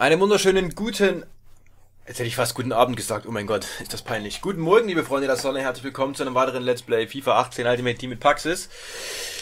Einen wunderschönen guten, jetzt hätte ich fast guten Abend gesagt, oh mein Gott, ist das peinlich. Guten Morgen, liebe Freunde der Sonne, herzlich willkommen zu einem weiteren Let's Play FIFA 18 Ultimate Team mit Paxis.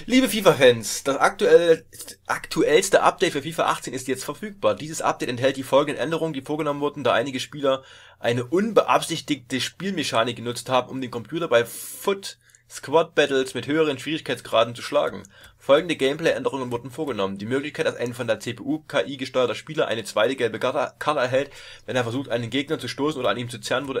Liebe FIFA-Fans, das aktuell, aktuellste Update für FIFA 18 ist jetzt verfügbar. Dieses Update enthält die folgenden Änderungen, die vorgenommen wurden, da einige Spieler eine unbeabsichtigte Spielmechanik genutzt haben, um den Computer bei Foot Squad Battles mit höheren Schwierigkeitsgraden zu schlagen. Folgende Gameplay-Änderungen wurden vorgenommen: Die Möglichkeit, dass ein von der CPU-KI gesteuerter Spieler eine zweite gelbe Karte erhält, wenn er versucht, einen Gegner zu stoßen oder an ihm zu zerren, wurde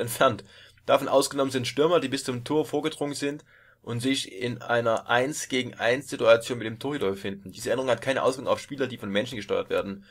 entfernt. Davon ausgenommen sind Stürmer, die bis zum Tor vorgedrungen sind und sich in einer 1-gegen-1-Situation mit dem Torhüter befinden. Diese Änderung hat keine Auswirkungen auf Spieler, die von Menschen gesteuert werden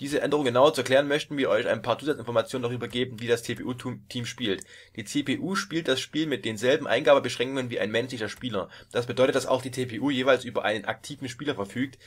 diese Änderung genauer zu erklären, möchten wir euch ein paar Zusatzinformationen darüber geben, wie das CPU-Team spielt. Die CPU spielt das Spiel mit denselben Eingabebeschränkungen wie ein menschlicher Spieler. Das bedeutet, dass auch die CPU jeweils über einen aktiven Spieler verfügt.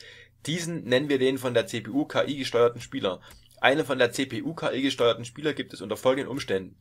Diesen nennen wir den von der CPU-KI gesteuerten Spieler. Einen von der CPU-KI gesteuerten Spieler gibt es unter folgenden Umständen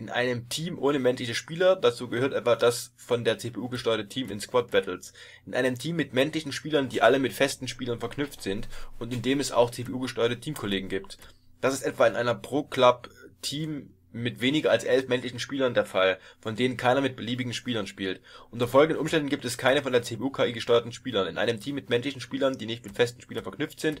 in einem Team ohne menschliche Spieler, dazu gehört etwa das von der CPU gesteuerte Team in Squad Battles. In einem Team mit männlichen Spielern, die alle mit festen Spielern verknüpft sind und in dem es auch CPU-gesteuerte Teamkollegen gibt. Das ist etwa in einer Pro-Club-Team mit weniger als elf männlichen Spielern der Fall, von denen keiner mit beliebigen Spielern spielt. Unter folgenden Umständen gibt es keine von der CPU-KI gesteuerten Spieler. In einem Team mit männlichen Spielern, die nicht mit festen Spielern verknüpft sind,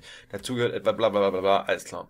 dazu gehört etwa bla bla bla bla, alles klar.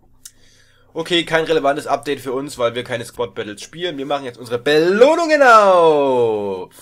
Okay, kein relevantes Update für uns, weil wir keine Squad Battles spielen. Wir machen jetzt unsere Belohnungen auf.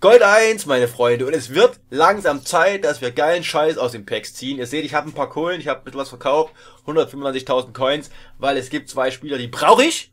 Gold 1, meine Freunde. Und es wird langsam Zeit, dass wir geilen Scheiß aus den Packs ziehen. Ihr seht, ich habe ein paar Kohlen, ich habe etwas verkauft. 195.000 Coins, weil es gibt zwei Spieler, die brauche ich.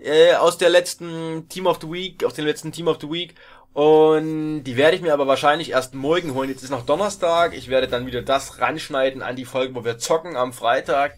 Äh, aus der letzten Team of the Week, aus dem letzten Team of the Week. Und die werde ich mir aber wahrscheinlich erst morgen holen. Jetzt ist noch Donnerstag. Ich werde dann wieder das ranschneiden an die Folge, wo wir zocken am Freitag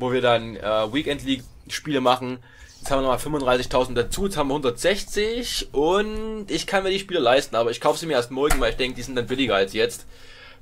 wo wir dann äh, Weekend League Spiele machen. Jetzt haben wir nochmal 35.000 dazu, jetzt haben wir 160 und ich kann mir die Spiele leisten, aber ich kaufe sie mir erst morgen, weil ich denke, die sind dann billiger als jetzt.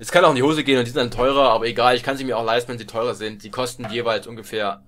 Es kann auch in die Hose gehen und die sind dann teurer, aber egal, ich kann sie mir auch leisten, wenn sie teurer sind. Die kosten jeweils ungefähr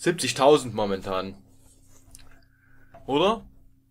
70.000 momentan. Oder?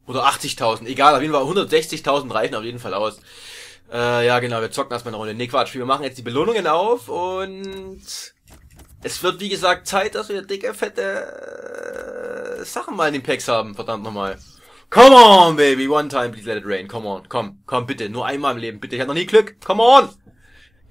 Oder 80.000, egal, auf jeden Fall 160.000 reichen auf jeden Fall aus. Äh, ja genau, wir zocken erstmal eine Runde. Ne, Quatsch, wir machen jetzt die Belohnungen auf und es wird, wie gesagt, Zeit, dass wir dicke, fette äh, Sachen mal in den Packs haben, verdammt nochmal. Come on, baby, one time, please let it rain. Come on, komm, komm, bitte, nur einmal im Leben, bitte. Ich hab noch nie Glück. Come on!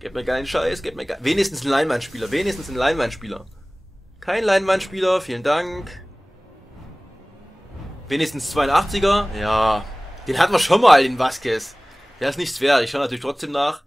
Gib mir geilen Scheiß, gib mir geil. Wenigstens ein Leinwandspieler, wenigstens ein Leinwandspieler. Kein Leinwandspieler, vielen Dank. Wenigstens 82er, ja. Den hatten wir schon mal, den Vasquez. Der ist nichts wert, ich schaue natürlich trotzdem nach.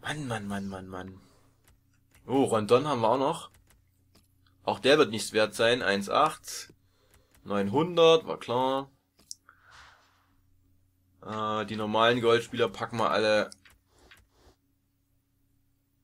Mann, Mann, Mann, Mann, Mann. Oh, Rondon haben wir auch noch. Auch der wird nichts wert sein. 1,8. 900, war klar. Äh, die normalen Goldspieler packen wir alle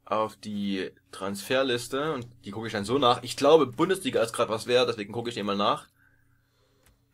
auf die Transferliste und die gucke ich dann so nach. Ich glaube, Bundesliga ist gerade was wert, deswegen gucke ich den mal nach.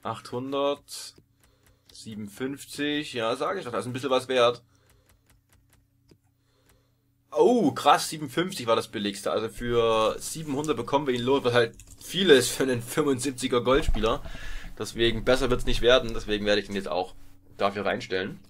800, 57, ja, sage ich doch, das ist ein bisschen was wert. Oh, krass, 57 war das billigste. Also für 700 bekommen wir ihn los, was halt viel ist für einen 75er Goldspieler. Deswegen besser wird's nicht werden. Deswegen werde ich ihn jetzt auch dafür reinstellen.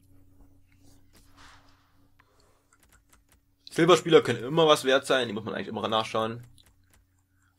Silberspieler können immer was wert sein. Die muss man eigentlich immer nachschauen.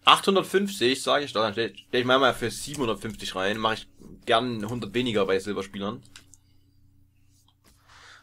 850, sage ich doch. Dann stelle stell ich mal für 750 rein. Mache ich gern 100 weniger bei Silberspielern.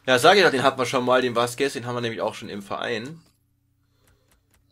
Ja, sage ich doch, den hatten wir schon mal, den Vasquez, den haben wir nämlich auch schon im Verein.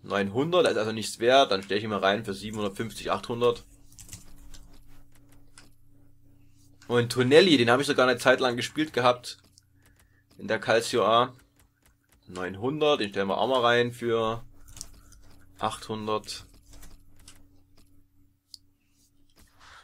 900, ist also nichts wert, dann stelle ich ihn mal rein für 750, 800. Und Tonelli, den habe ich sogar eine Zeit lang gespielt gehabt. In der Calcio A. 900, den stellen wir auch mal rein für 800.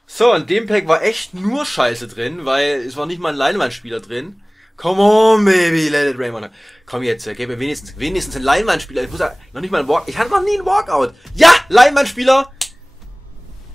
So, in dem Pack war echt nur Scheiße drin, weil es war nicht mal ein Leinwandspieler drin. Come on, baby, let it rain, Mann. Komm jetzt, gib mir wenigstens, wenigstens einen Leinwandspieler. Ich muss ja noch nicht mal ein Walk. Ich hatte noch nie einen Walkout. Ja, Leinwandspieler.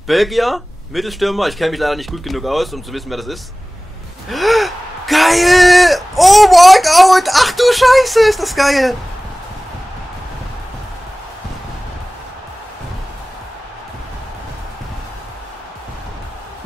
Belgier, Mittelstürmer. Ich kenne mich leider nicht gut genug aus, um zu wissen, wer das ist. Geil! Oh, Walkout! Ach du Scheiße, ist das geil!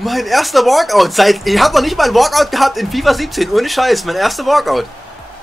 Mein erster Walkout seit. Ich habe noch nicht mal ein Walkout gehabt in FIFA 17. Ohne Scheiß. Mein erster Walkout.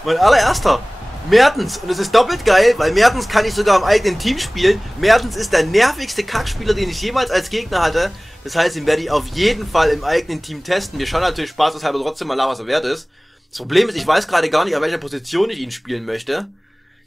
Mein allererster. Mertens. Und es ist doppelt geil, weil Mertens kann ich sogar im eigenen Team spielen. Mertens ist der nervigste Kackspieler, den ich jemals als Gegner hatte. Das heißt, den werde ich auf jeden Fall im eigenen Team testen. Wir schauen natürlich spaßeshalber trotzdem mal nach, was er wert ist. Das Problem ist, ich weiß gerade gar nicht, an welcher Position ich ihn spielen möchte.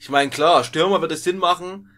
Ich meine, klar, Stürmer wird es Sinn machen.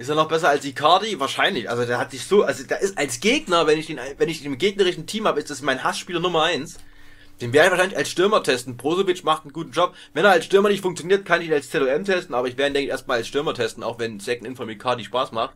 Ist er noch besser als Icardi? Wahrscheinlich. Also der hat sich so, also der ist als Gegner, wenn ich den, wenn ich den im gegnerischen Team habe, ist das mein Hassspieler Nummer eins. Den werde ich wahrscheinlich als Stürmer testen. Brozovic macht einen guten Job. Wenn er als Stürmer nicht funktioniert, kann ich ihn als ZOM testen, aber ich werde ihn, denke ich, erstmal als Stürmer testen, auch wenn Second In von Icardi Spaß macht.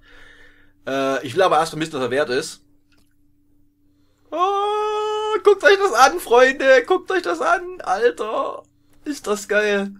Äh, ich will aber erst vermissen, dass er wert ist. Oh, guckt euch das an, Freunde. Guckt euch das an. Alter. Ist das geil.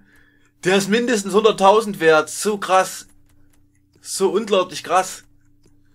Der ist mindestens 100.000 wert. So krass. So unglaublich krass.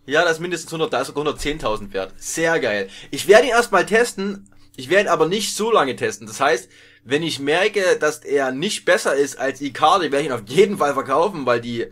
Ja, das ist mindestens 100, da ist sogar 110.000 wert. Sehr geil. Ich werde ihn erstmal testen, ich werde aber nicht so lange testen. Das heißt, wenn ich merke, dass er nicht besser ist als Icardi, werde ich ihn auf jeden Fall verkaufen, weil die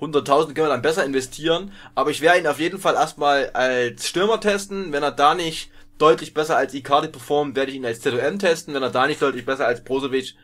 100.000 können wir dann besser investieren. Aber ich werde ihn auf jeden Fall erstmal als Stürmer testen. Wenn er da nicht deutlich besser als Icardi performt, werde ich ihn als ZOM testen. Wenn er da nicht deutlich besser als Brozovic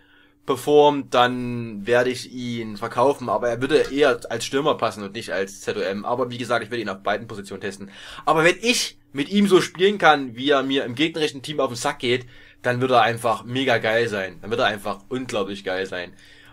performt, dann werde ich ihn verkaufen. Aber er würde eher als Stürmer passen und nicht als ZOM. Aber wie gesagt, ich werde ihn auf beiden Positionen testen. Aber wenn ich mit ihm so spielen kann, wie er mir im gegnerischen Team auf den Sack geht, dann wird er einfach mega geil sein. Dann wird er einfach unglaublich geil sein.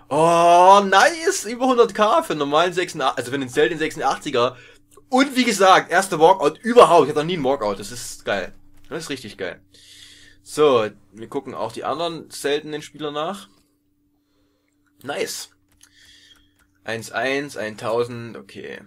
Oh, nice! Über 100k für einen normalen 86, also für einen seltenen 86er. Und wie gesagt, erster Walkout überhaupt. Ich hatte noch nie einen Walkout. Das ist geil. Das ist richtig geil. So, wir gucken auch die anderen seltenen Spieler nach. Nice. 1-1, 1000, okay.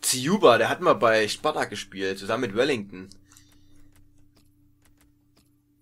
Ziuba, der hat mal bei Sparta gespielt, zusammen mit Wellington.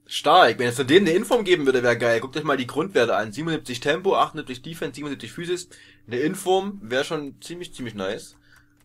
Stark. Wenn es von denen eine Inform geben würde, wäre geil. Guckt euch mal die Grundwerte an. 77 Tempo, 78 Defense, 77 Physis. Eine Inform wäre schon ziemlich, ziemlich nice.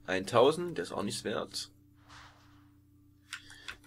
1000, der ist auch nichts wert.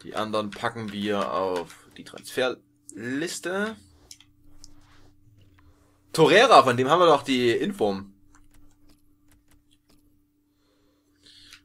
Die anderen packen wir auf die Transferliste. Torera, von dem haben wir doch die Inform.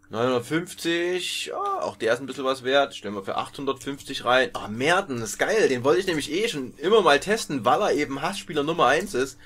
950, ja, auch der ist ein bisschen was wert. Stellen wir für 850 rein. Ah, Merten, ist geil. Den wollte ich nämlich eh schon immer mal testen, weil er eben Hassspieler Nummer 1 ist.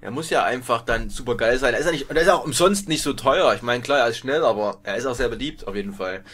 Er muss ja einfach dann super geil sein. Er ist ja nicht, er ist auch umsonst nicht so teuer. Ich meine, klar, er ist schnell, aber er ist auch sehr beliebt, auf jeden Fall.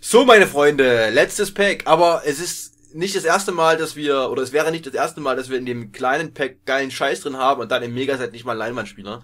So, meine Freunde, letztes Pack. Aber es ist nicht das erste Mal, dass wir, oder es wäre nicht das erste Mal, dass wir in dem kleinen Pack geilen Scheiß drin haben und dann im Megaset nicht mal einen Leinwandspieler.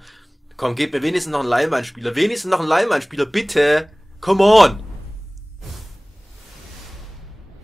Komm, gebt mir wenigstens noch einen Leinwandspieler. Wenigstens noch einen Leinwandspieler, bitte. Come on.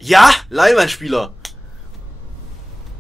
Ja, Leinwandspieler.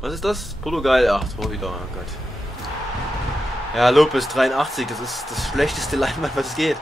Was ist das? Portugal. Ach, Torhüter. Oh Gott. Ja, Lopez 83. Das ist das schlechteste Leinwand, was es geht.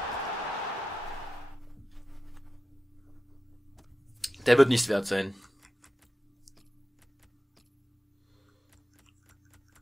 Der wird nichts wert sein.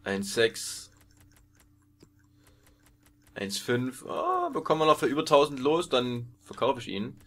1,6. 1,5. Ah, bekommen wir noch für über 1000 los, dann verkaufe ich ihn.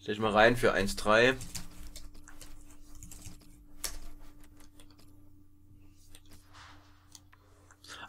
Stell ich mal rein für 1,3.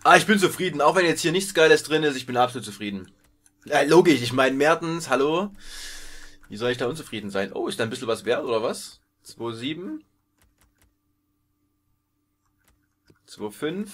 Ah, ich bin zufrieden. Auch wenn jetzt hier nichts Geiles drin ist, ich bin absolut zufrieden. Ja, logisch. Ich meine, Mertens, hallo. Wie soll ich da unzufrieden sein? Oh, ist da ein bisschen was wert, oder was? 2,7. 2,5.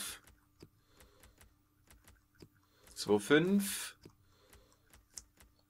2,5.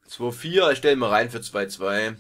2,4. Ich stelle mal rein für 2,2.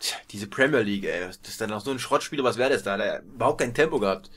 Tja, diese Premier League, ey. Das ist dann noch so ein Schrottspieler, was wäre das da? Der hat überhaupt kein Tempo gehabt.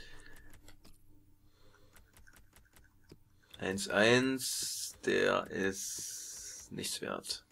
1-1, der ist nichts wert.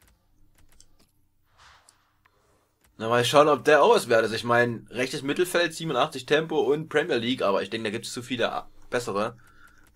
Na, mal schauen, ob der auch was wert ist. Ich meine, rechtes Mittelfeld, 87 Tempo und Premier League, aber ich denke, da gibt es zu viele bessere.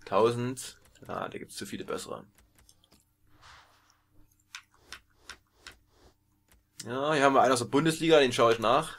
1000, ja, da gibt es zu viele bessere. Ja, hier haben wir einen aus der Bundesliga, den schaue ich nach.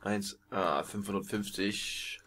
Eins, ah, 550.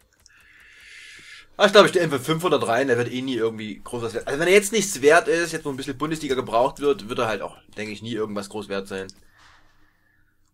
Ah, ich glaube, ich stelle für 500 rein, der wird eh nie irgendwie groß was wert. Also wenn er jetzt nichts wert ist, jetzt nur ein bisschen Bundesliga gebraucht wird, wird er halt auch, denke ich, nie irgendwas groß wert sein.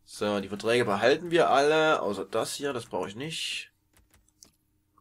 So, die Verträge behalten wir alle, außer das hier, das brauche ich nicht.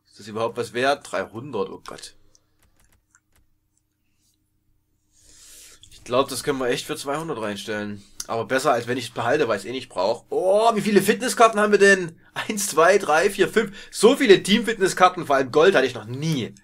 Ist das überhaupt was wert? 300, oh Gott. glaube, das können wir echt für 200 reinstellen. Aber besser, als wenn ich es behalte, weil ich es eh nicht brauche. Oh, wie viele Fitnesskarten haben wir denn? Eins, zwei, drei, vier, fünf. So viele Team-Fitnesskarten, vor allem Gold hatte ich noch nie.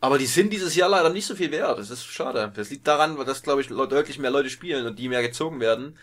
Aber die sind dieses Jahr leider nicht so viel wert. Das ist schade. Das liegt daran, dass, glaube ich, deutlich mehr Leute spielen und die mehr gezogen werden.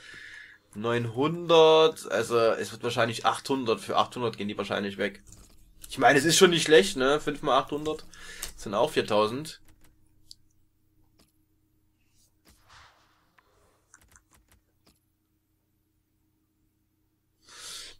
900, also es wird wahrscheinlich 800. Für 800 gehen die wahrscheinlich weg. Ich meine, es ist schon nicht schlecht, ne? 5 mal 800 sind auch 4000.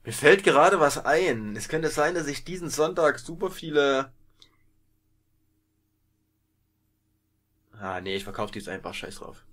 Mir fällt gerade was ein. Es könnte sein, dass ich diesen Sonntag super viele... Ah, nee, ich verkaufe die jetzt einfach. Scheiß drauf.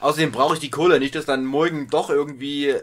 Außerdem brauche ich die Kohle nicht, dass dann morgen doch irgendwie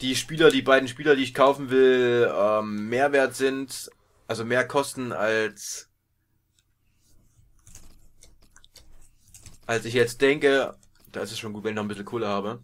die Spieler, die beiden Spieler, die ich kaufen will, ähm, mehr wert sind, also mehr kosten als als ich jetzt denke, da ist es schon gut, wenn ich noch ein bisschen Kohle habe.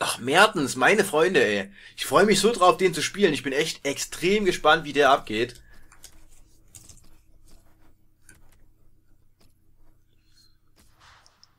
Ach, Mertens, meine Freunde, ey. Ich freue mich so drauf, den zu spielen. Ich bin echt extrem gespannt, wie der abgeht.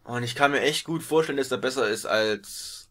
Und ich kann mir echt gut vorstellen, dass er besser ist als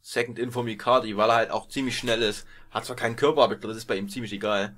Second Info Mikadi, weil er halt auch ziemlich schnell ist. Hat zwar keinen Körper, aber das ist bei ihm ziemlich egal.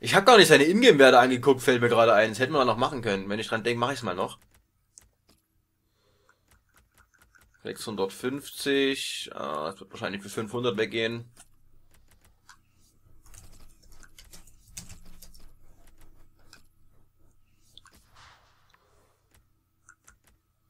Ich habe gar nicht seine Ingame-Werte angeguckt, fällt mir gerade ein. Das hätten wir noch machen können. Wenn ich dran denke, mache ich es mal noch. 650. Ah, das wird wahrscheinlich für 500 weggehen.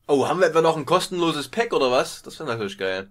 Oh, haben wir etwa noch ein kostenloses Pack oder was? Das wäre natürlich geil.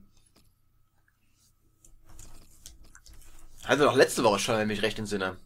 Hatten wir doch letzte Woche schon, wenn ich recht entsinne.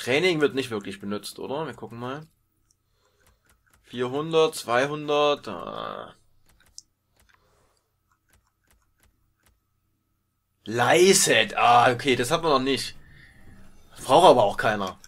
Training wird nicht wirklich benutzt, oder? Wir gucken mal. 400, 200. Ah. Leiset. Ah, okay, das hat man noch nicht. Braucht aber auch keiner.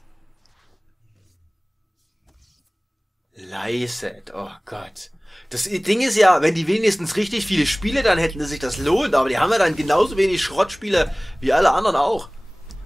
Leiset. Oh Gott. Das Ding ist ja, wenn die wenigstens richtig viele Spiele dann hätten, dass sich das lohnt. Aber die haben ja dann genauso wenig Schrottspiele wie alle anderen auch.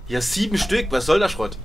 Ja, sieben Stück. Was soll der Schrott?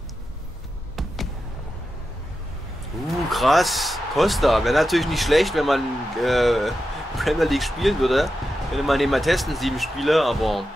Uh, krass. Costa. Wäre natürlich nicht schlecht, wenn man äh, Premier League spielen würde. Könnte man den mal testen, sieben Spiele, aber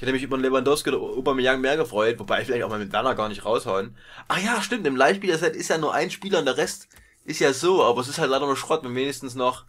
ich hätte mich über Lewandowski oder Aubameyang mehr gefreut, wobei ich vielleicht auch mal mit Werner gar nicht raushauen. Ach ja, stimmt, im Leihspieler-Set ist ja nur ein Spieler und der Rest ist ja so, aber es ist halt leider nur Schrott, wenn wenigstens noch,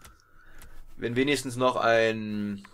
wenn wenigstens noch ein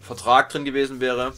Vertrag drin gewesen wäre.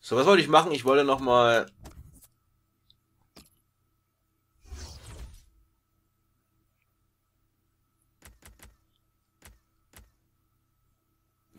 So, was wollte ich machen? Ich wollte nochmal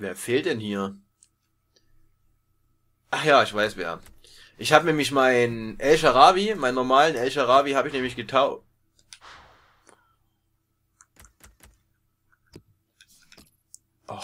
Wer fehlt denn hier? Ach ja, ich weiß wer. Ich habe nämlich meinen El Sharabi, meinen normalen El Sharabi habe ich nämlich getauscht. Oh.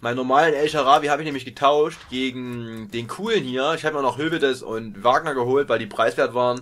Meinen normalen El Sharabi habe ich nämlich getauscht gegen den coolen hier. Ich habe mir noch Hövedes und Wagner geholt, weil die preiswert waren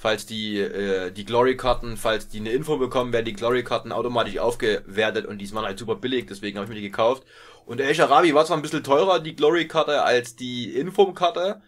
falls die, äh, die Glory-Karten, falls die eine Info bekommen, werden die Glory-Karten automatisch aufgewertet und die waren halt super billig, deswegen habe ich mir die gekauft. Und der El Arabi war zwar ein bisschen teurer, die Glory-Karte, als die Info-Karte,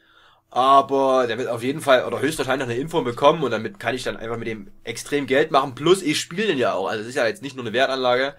aber der wird auf jeden Fall oder höchstwahrscheinlich noch eine Info bekommen und damit kann ich dann einfach mit dem extrem Geld machen. Plus ich spiele den ja auch. Also es ist ja jetzt nicht nur eine Wertanlage,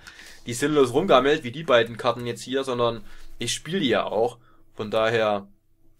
die sinnlos rumgammelt, wie die beiden Karten jetzt hier, sondern ich spiele die ja auch. Von daher,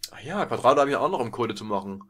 ach ja, Quadrado habe ich auch noch im Code zu machen.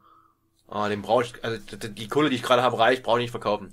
Ah, den brauche ich, also die Kohle, die ich gerade habe, reicht, brauche ich nicht verkaufen.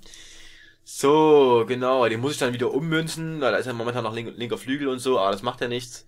So, genau, den muss ich dann wieder ummünzen, weil da ist ja momentan noch link, linker Flügel und so, aber das macht ja nichts.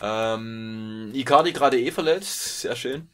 Ähm, Icardi gerade eh verletzt, sehr schön.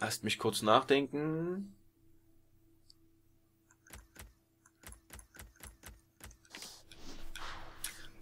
Lasst mich kurz nachdenken.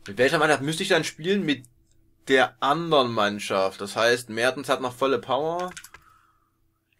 Mit welcher Mannschaft müsste ich dann spielen? Mit der anderen Mannschaft. Das heißt, Mertens hat noch volle Power.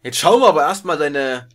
Jetzt schauen wir aber erstmal seine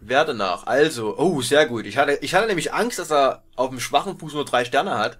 Werte nach. Also, oh, sehr gut. Ich hatte, ich hatte nämlich Angst, dass er auf dem schwachen Fuß nur drei Sterne hat.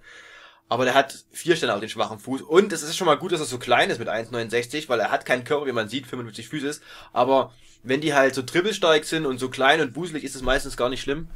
Aber der hat vier Sterne auf den schwachen Fuß. Und es ist schon mal gut, dass er so klein ist mit 1,69, weil er hat keinen Körper, wie man sieht, 55 Füße ist. Aber wenn die halt so dribbelstark sind und so klein und buselig, ist es meistens gar nicht schlimm.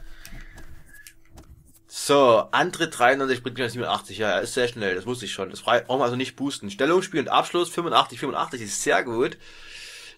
So, Antritt 93 bringt mich 87. Ja, er ist sehr schnell, das wusste ich schon. Das brauchen wir also nicht boosten. Stellungsspiel und Abschluss 85, 85 ist sehr gut.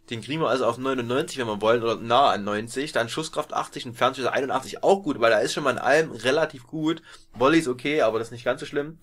Den kriegen wir also auf 99, wenn wir wollen, oder nah an 90. Dann Schusskraft 80 und Fernschüsse 81 auch gut, weil da ist schon mal in allem relativ gut. Volley ist okay, aber das ist nicht ganz so schlimm.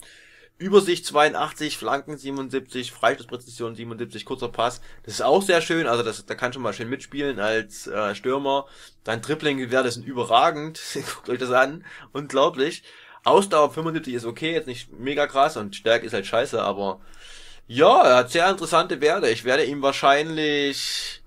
Übersicht 82, Flanken 77, Freistoßpräzision 77, kurzer Pass. Das ist auch sehr schön, also das, da kann schon mal schön mitspielen als äh, Stürmer. Dann Dribbling-Gewerte sind überragend. Guckt euch das an. Unglaublich. Ausdauer 75 ist okay, jetzt nicht mega krass und Stärke ist halt scheiße, aber ja, er hat sehr interessante Werte. Ich werde ihm wahrscheinlich.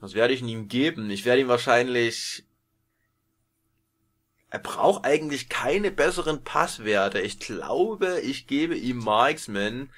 Was werde ich ihm geben? Ich werde ihm wahrscheinlich. Er braucht eigentlich keine besseren Passwerte. Ich glaube, ich gebe ihm Marksman,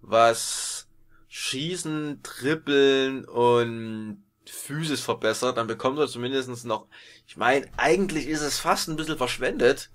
was Schießen, Trippeln und Physis verbessert. Dann bekommt er zumindest noch. Ich meine, eigentlich ist es fast ein bisschen verschwendet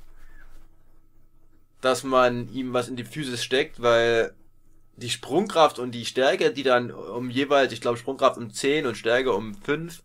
dass man ihm was in die Physis steckt, weil die Sprungkraft und die Stärke, die dann um jeweils, ich glaube Sprungkraft um 10 und Stärke um 5,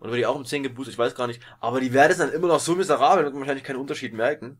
oder wird die auch um 10 geboostet, ich weiß gar nicht, aber die Werte sind dann immer noch so miserabel, wird man wahrscheinlich keinen Unterschied merken.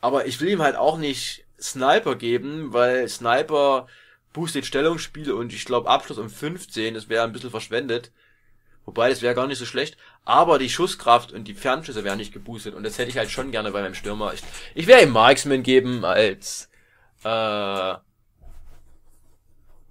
Aber ich will ihm halt auch nicht Sniper geben, weil Sniper boostet Stellungsspiel und ich glaube Abschluss um 15, das wäre ein bisschen verschwendet. Wobei, das wäre gar nicht so schlecht. Aber die Schusskraft und die Fernschüsse wären nicht geboostet. Und das hätte ich halt schon gerne bei meinem Stürmer. Ich, ich werde ihm Marksman geben als... Äh,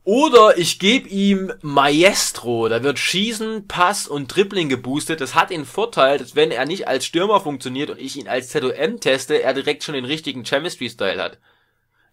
oder ich gebe ihm Maestro. Da wird Schießen, Pass und Dribbling geboostet. Das hat den Vorteil, dass wenn er nicht als Stürmer funktioniert und ich ihn als ZOM teste, er direkt schon den richtigen Chemistry-Style hat.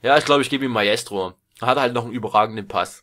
Ja, ich glaube, ich gebe ihm Maestro. Er hat halt noch einen überragenden Pass.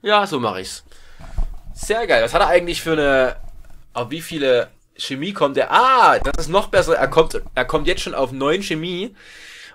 Ja, so mache ich's. Sehr geil. Was hat er eigentlich für eine. Auf wie viele Chemie kommt er? Ah, das ist noch besser. Er kommt, er kommt jetzt schon auf 9 Chemie.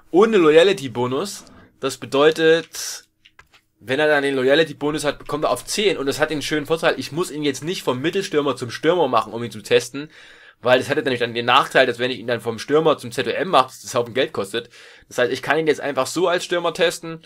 Ohne Loyalty-Bonus. Das bedeutet, wenn er dann den Loyalty-Bonus hat, bekommt er auf 10. Und das hat den schönen Vorteil, ich muss ihn jetzt nicht vom Mittelstürmer zum Stürmer machen, um ihn zu testen. Weil das hätte nämlich dann den Nachteil, dass wenn ich ihn dann vom Stürmer zum ZOM mache, das Haufen Geld kostet. Das heißt, ich kann ihn jetzt einfach so als Stürmer testen.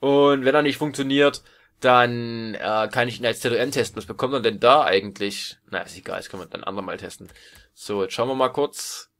Und wenn er nicht funktioniert, dann äh, kann ich ihn als ZOM testen. Was bekommt man denn da eigentlich? Na, ist egal, das können wir dann andermal testen. So, jetzt schauen wir mal kurz.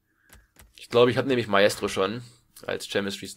Ich glaube, ich habe nämlich Maestro schon als Chemistry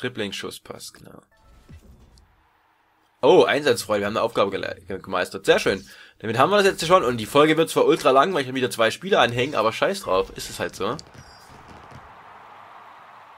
Style. Tripling Schusspass, genau. Oh, Einsatzfreude, wir haben eine Aufgabe gemeistert. Sehr schön. Damit haben wir das jetzt schon und die Folge wird zwar ultra lang, weil ich wieder zwei Spiele anhängen, aber scheiß drauf, ist es halt so.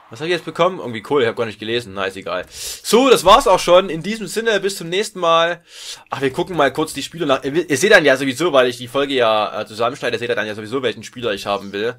Was habe ich jetzt bekommen? Irgendwie cool, ich habe gar nicht gelesen. Na, ist egal. So, das war's auch schon. In diesem Sinne, bis zum nächsten Mal. Ach, wir gucken mal kurz die Spieler nach. Ihr, seht dann ja sowieso, weil ich die Folge ja äh, zusammenschneide, seht ihr dann ja sowieso, welchen Spieler ich haben will.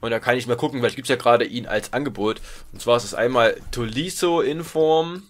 Und da kann ich mal gucken, weil es gibt ja gerade ihn als Angebot. Und zwar ist es einmal Toliso in Form.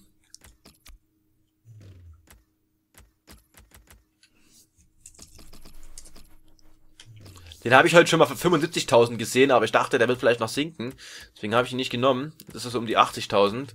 Den habe ich heute schon mal für 75.000 gesehen, aber ich dachte, der wird vielleicht noch sinken. Deswegen habe ich ihn nicht genommen. Das ist so um die 80.000.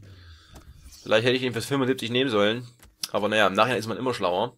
Vielleicht hätte ich ihn fürs 75 nehmen sollen. Aber naja, im Nachhinein ist man immer schlauer.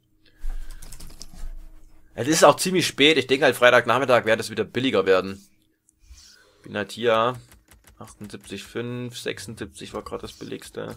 Es ist auch ziemlich spät. Ich denke halt Freitagnachmittag wird es wieder billiger werden. Hier. 78,5, 76 war gerade das billigste.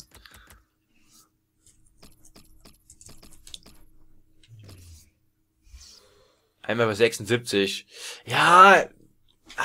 Einmal bei 76. Ja, ah,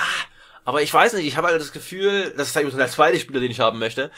aber ich weiß nicht, ich habe halt das Gefühl, das ist eigentlich der zweite Spieler, den ich haben möchte,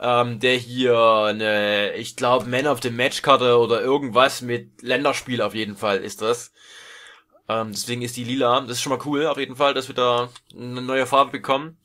ähm, der hier eine, ich glaube, Man of the Match Karte oder irgendwas mit Länderspiel auf jeden Fall ist das. Ähm, deswegen ist die lila. Das ist schon mal cool, auf jeden Fall, dass wir da eine neue Farbe bekommen.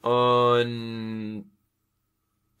Und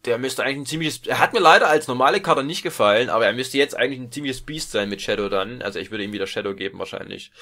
der müsste eigentlich ein ziemliches, er hat mir leider als normale Karte nicht gefallen, aber er müsste jetzt eigentlich ein ziemliches Beast sein mit Shadow dann. Also ich würde ihm wieder Shadow geben wahrscheinlich.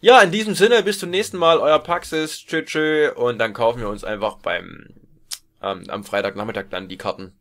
Ja, in diesem Sinne, bis zum nächsten Mal, euer Paxis, tschö tschö, und dann kaufen wir uns einfach beim, ähm, am Freitagnachmittag dann die Karten.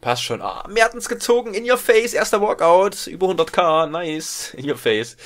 Passt schon. Ah, Mertens gezogen, in your face, erster Walkout, über 100k, nice, in your face.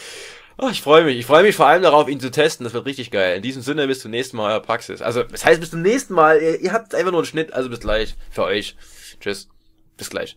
Oh, ich freue mich. Ich freue mich vor allem darauf, ihn zu testen. Das wird richtig geil. In diesem Sinne, bis zum nächsten Mal, euer Praxis. Also, das heißt, bis zum nächsten Mal. Ihr, ihr habt einfach nur einen Schnitt. Also, bis gleich. Für euch. Tschüss. Bis gleich.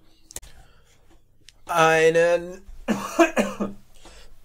Einen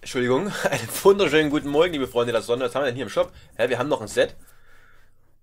Entschuldigung, einen wunderschönen guten Morgen, liebe Freunde der Sonne. Was haben wir denn hier im Shop? Hä, wir haben noch ein Set.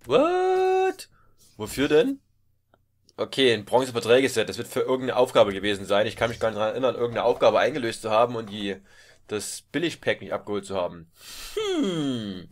What? Wofür denn? Okay, ein Bronzeverträgeset. Das wird für irgendeine Aufgabe gewesen sein. Ich kann mich gar nicht daran erinnern, irgendeine Aufgabe eingelöst zu haben und die das Billigpack nicht abgeholt zu haben. Hm.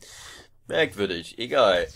Merkwürdig. Egal.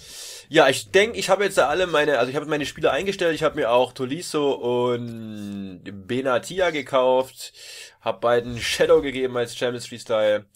Ja, ich denke, ich habe jetzt alle meine, also ich habe meine Spieler eingestellt. Ich habe mir auch Tolisso und Benatia gekauft. Hab beiden Shadow gegeben als Champions Freestyle.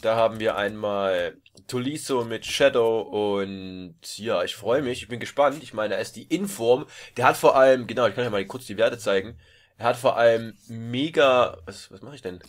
Da haben wir einmal Tolisso mit Shadow und ja, ich freue mich, ich bin gespannt. Ich meine, er ist die Inform. Der hat vor allem, genau, ich kann euch mal kurz die Werte zeigen. Er hat vor allem mega, was, was mache ich denn?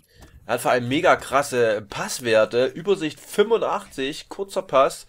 Er hat vor allem mega krasse Passwerte. Übersicht 85, kurzer Pass.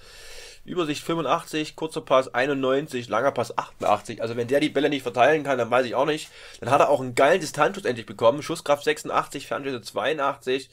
Übersicht 85, kurzer Pass 91, langer Pass 88. Also wenn der die Bälle nicht verteilen kann, dann weiß ich auch nicht. Dann hat er auch einen geilen Distanzschuss endlich bekommen. Schusskraft 86, Fernschüsse 82.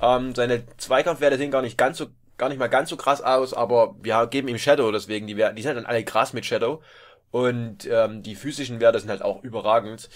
Ähm, seine Zweikampfwerte sehen gar nicht ganz so, gar nicht mal ganz so krass aus, aber wir geben ihm Shadow, deswegen die, die sind dann alle krass mit Shadow. Und ähm, die physischen Werte sind halt auch überragend.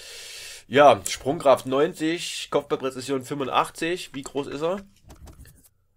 Ja, Sprungkraft 90, Kopfballpräzision 85. Wie groß ist er?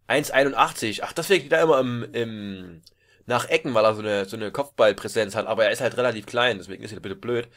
1,81. Ach, deswegen geht er immer im, im nach Ecken, weil er so eine, so eine Kopfballpräsenz hat. Aber er ist halt relativ klein, deswegen ist er bitte blöd.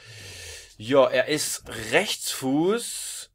Ja, er ist Rechtsfuß.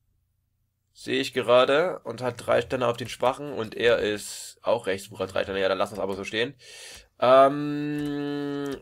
Sehe ich gerade. Und hat drei Sterne auf den Schwachen. Und er ist auch Rechtsfuß, hat drei Sterne. Ja, dann lassen wir aber so stehen. Ähm,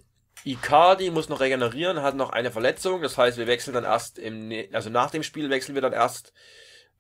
Icardi muss noch regenerieren, hat noch eine Verletzung. Das heißt, wir wechseln dann erst im, ne-, also nach dem Spiel wechseln wir dann erst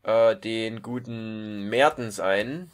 äh, den guten Mertens ein.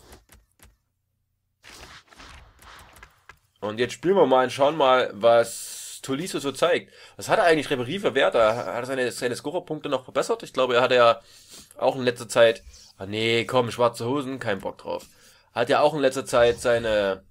Und jetzt spielen wir mal und schauen mal, was Tolisso so zeigt. Was hat er eigentlich Reverie für Werte? Hat er seine, seine Scorerpunkte noch verbessert? Ich glaube, er hat ja auch in letzter Zeit. Ah nee, komm, schwarze Hosen, kein Bock drauf. Hat ja auch in letzter Zeit seine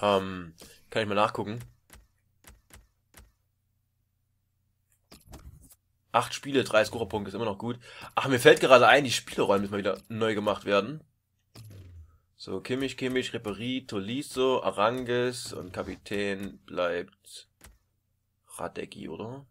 ähm, kann ich mal nachgucken. Acht Spiele, drei Scorerpunkte ist immer noch gut. Ach, mir fällt gerade ein, die Spielerollen müssen mal wieder neu gemacht werden. So, Kimmich, Kimmich, Rippery, Tolisso, Aranges und Kapitän bleibt Radecki, oder?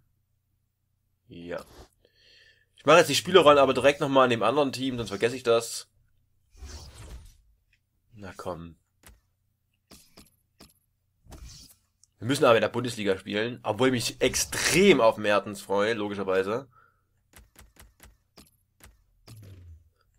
Ja. Ich mache jetzt die Spielerollen aber direkt nochmal in dem anderen Team, sonst vergesse ich das. Na komm. Wir müssen aber in der Bundesliga spielen, obwohl ich mich extrem auf Mertens freue, logischerweise.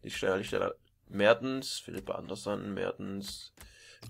Lichtsteiner, Lichtsteiner. Mertens, Philippe Andersson, Mertens,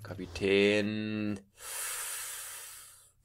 Kapitän.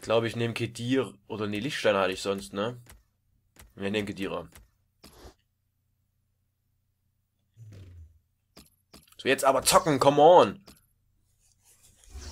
Glaube ich, nehme Kedir oder nee, Lichtsteiner hatte ich sonst, ne? Wir nehmen Kedira. So, jetzt aber zocken, come on!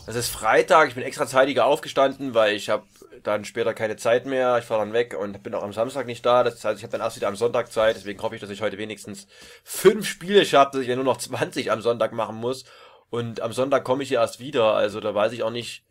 Es ist Freitag, ich bin extra zeitiger aufgestanden, weil ich habe dann später keine Zeit mehr. Ich fahre dann weg und bin auch am Samstag nicht da. Das heißt, ich habe dann erst wieder am Sonntag Zeit. Deswegen hoffe ich, dass ich heute wenigstens fünf Spiele schaffe, dass ich ja nur noch 20 am Sonntag machen muss. Und am Sonntag komme ich ja erst wieder. Also da weiß ich auch nicht,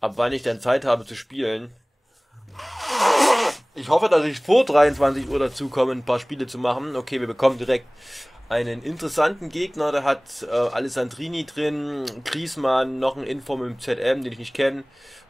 ab wann ich dann Zeit habe zu spielen. Ich hoffe, dass ich vor 23 Uhr dazu komme, ein paar Spiele zu machen. Okay, wir bekommen direkt einen interessanten Gegner. Der hat äh, Alessandrini drin, Griesmann, noch ein Inform im ZM, den ich nicht kenne.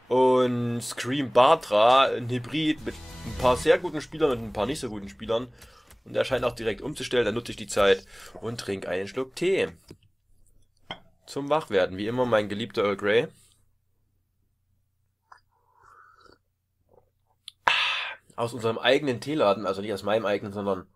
Und Scream Bartra, ein Hybrid mit ein paar sehr guten Spielern und ein paar nicht so guten Spielern. Und der scheint auch direkt umzustellen. Dann nutze ich die Zeit und trinke einen Schluck Tee. Zum Wachwerden. Wie immer mein geliebter Earl Grey. Aus unserem eigenen Teeladen, also nicht aus meinem eigenen, sondern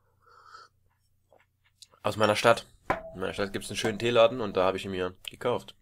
aus meiner Stadt. In meiner Stadt gibt es einen schönen Teeladen und da habe ich ihn mir gekauft.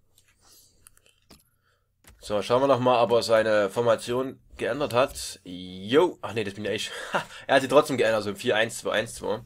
So, schauen wir noch mal, ob er seine Formation geändert hat. Jo, ach nee, das bin ja ich. er hat sie trotzdem geändert, also 4-1-2-1-2.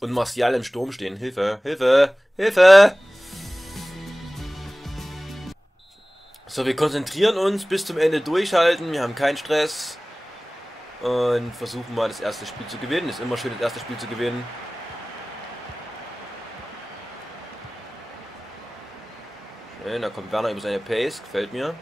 Und Martial im Sturm stehen. Hilfe, Hilfe, Hilfe! So, wir konzentrieren uns bis zum Ende durchhalten. Wir haben keinen Stress. Und versuchen mal das erste Spiel zu gewinnen. Ist immer schön, das erste Spiel zu gewinnen. Okay, da kommt Werner über seine Pace, gefällt mir.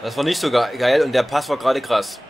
Das war nicht so geil und der Pass war gerade krass.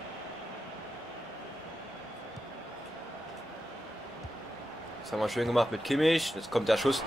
Das haben wir schön gemacht mit Kimmich. Jetzt kommt der Schuss.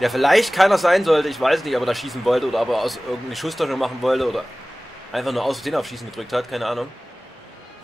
Der vielleicht keiner sein sollte, ich weiß nicht, aber da schießen wollte oder aber aus irgendeine Schusstasche machen wollte oder einfach nur aus Versehen auf Schießen gedrückt hat, keine Ahnung.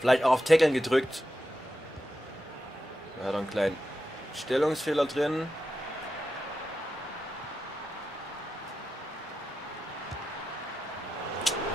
Vielleicht auch auf Tackeln gedrückt. Er hat einen kleinen Stellungsfehler drin.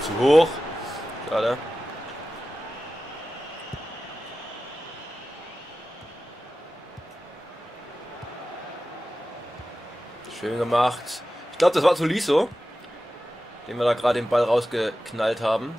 Zu hoch. Schade. Schön gemacht. Ich glaube, das war Tolisso, den wir da gerade den Ball rausgeknallt haben.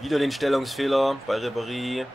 Wieder den Stellungsfehler bei Ribéry.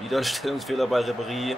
Wieder ein Stellungsfehler bei Ribéry.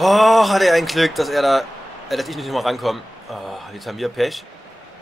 Oh, hat er ein Glück, dass er da, äh, dass ich nicht mal rankomme. Oh, jetzt haben wir Pech.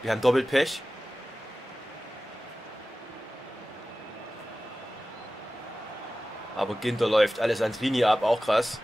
Wir haben doppelt Pech. Aber Ginter läuft alles ans Linie ab, auch krass.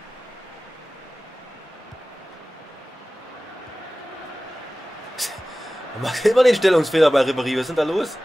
Man macht immer den Stellungsfehler bei Ribéry. Was ist denn da los?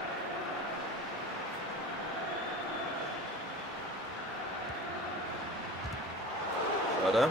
Schade.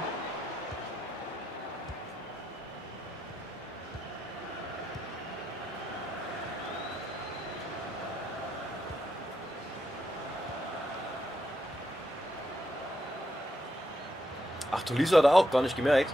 Ach, Tolisso hat er auch gar nicht gemerkt.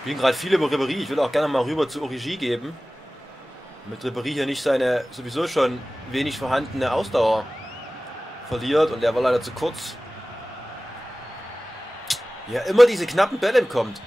Spielen gerade viele über Ribéry. Ich will auch gerne mal rüber zu Origi geben. Mit Ribéry hier nicht seine sowieso schon wenig vorhandene Ausdauer verliert. Und der war leider zu kurz. Ja, immer diese knappen Bälle bekommt.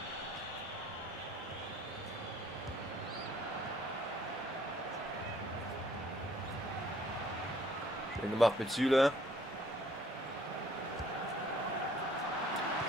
Gemacht mit Süle.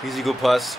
Risikopass.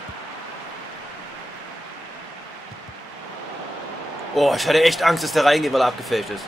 Oh, ich hatte echt Angst, dass der reingeht, weil er abgefälscht ist.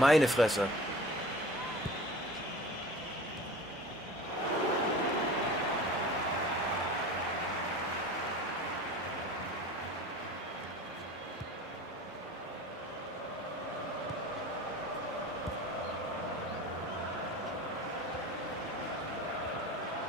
Meine Fresse.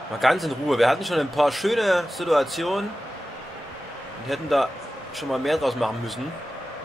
Mal ganz in Ruhe. Wir hatten schon ein paar schöne Situationen und hätten da schon mal mehr draus machen müssen.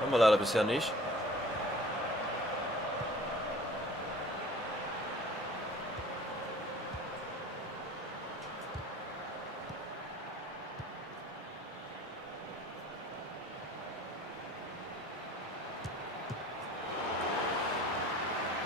Haben wir leider bisher nicht.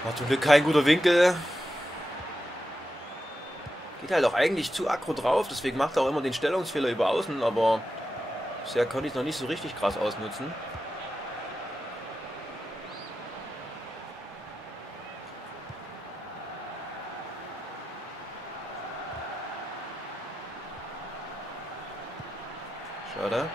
War zum Glück kein guter Winkel. Geht halt auch eigentlich zu aggro drauf, deswegen macht er auch immer den Stellungsfehler über außen, aber bisher konnte ich es noch nicht so richtig krass ausnutzen. Schade.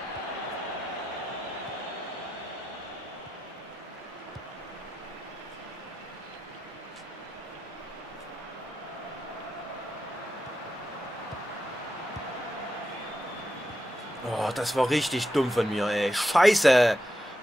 Oh, das war richtig dumm von mir, ey. Scheiße.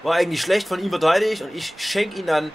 War eigentlich schlecht von ihm verteidigt und ich schenke ihn dann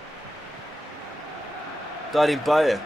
da den Ball.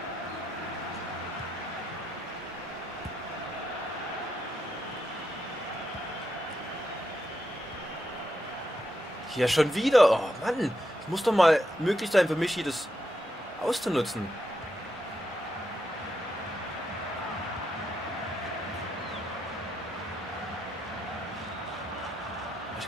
Hier schon wieder. Oh Mann. Es muss doch mal möglich sein für mich, hier das auszunutzen.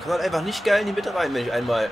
Ich komme halt einfach nicht geil in die Mitte rein, wenn ich einmal...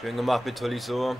Schön gemacht mit Tolisso.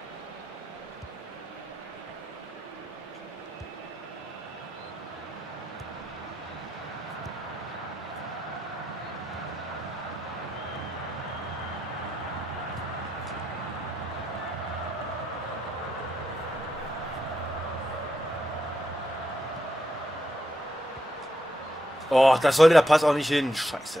Oh, das sollte der Pass auch nicht hin. Scheiße.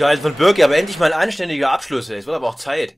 Geil von Birki, aber endlich mal Abschluss. Ey. Es wird aber auch Zeit.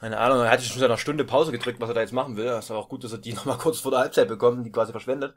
Keine Ahnung, er hatte schon seit einer Stunde Pause gedrückt, was er da jetzt machen will. Das ist aber auch gut, dass er die nochmal kurz vor der Halbzeit bekommt, die quasi verschwendet.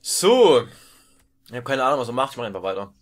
So. Ich habe keine Ahnung, was er macht. Ich mache einfach weiter.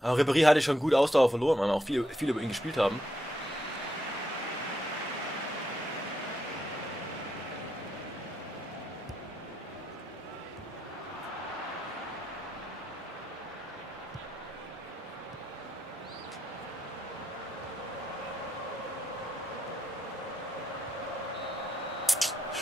Aber Ribéry hatte schon gut Ausdauer verloren, weil auch viele, viele über ihn gespielt haben.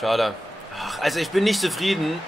Schade. Ach, also ich bin nicht zufrieden,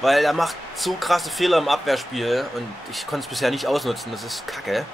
weil er macht so krasse Fehler im Abwehrspiel und ich konnte es bisher nicht ausnutzen. Das ist kacke.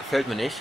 Gefällt mir nicht.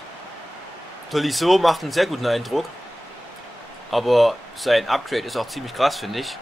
Tolisso macht einen sehr guten Eindruck. Aber sein Upgrade ist auch ziemlich krass, finde ich.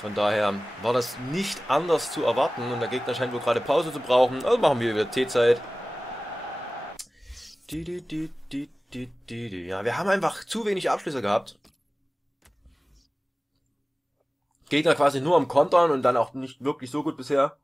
Von daher war das nicht anders zu erwarten und der Gegner scheint wohl gerade Pause zu brauchen. Also machen wir wieder T-Zeit. Ja, wir haben einfach zu wenig Abschlüsse gehabt. Gegner quasi nur am Kontern und dann auch nicht wirklich so gut bisher.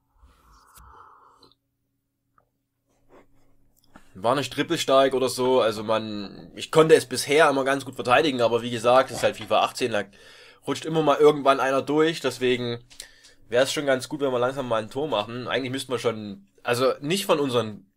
War nicht trippelstark oder so, also man, ich konnte es bisher immer ganz gut verteidigen, aber wie gesagt, es ist halt FIFA 18, da rutscht immer mal irgendwann einer durch, deswegen wäre es schon ganz gut, wenn wir langsam mal ein Tor machen. Eigentlich müssten wir schon, also nicht von unseren,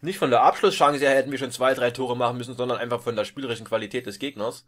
nicht von der Abschlusschance her hätten wir schon zwei, drei Tore machen müssen, sondern einfach von der spielerischen Qualität des Gegners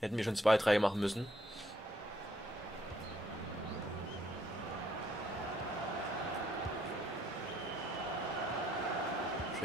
hätten wir schon zwei, drei machen müssen.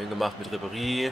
Schön gemacht mit Ribery.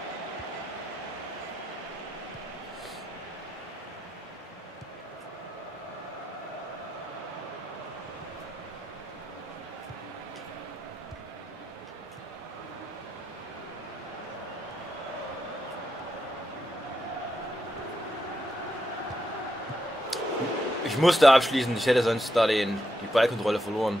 Ich musste abschließen, ich hätte sonst da den, die Ballkontrolle verloren.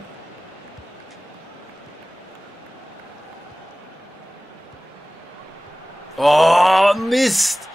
Oh, Mist!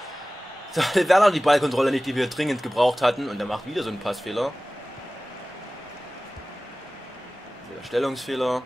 Da hatte Werner die Ballkontrolle nicht, die wir dringend gebraucht hatten. Und er macht wieder so einen Passfehler. Wieder Stellungsfehler.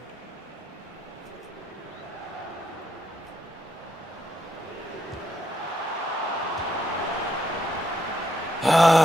Ah.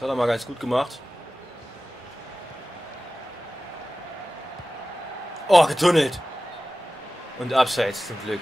Das hat er mal ganz gut gemacht. Oh, getunnelt. Und abseits zum Glück.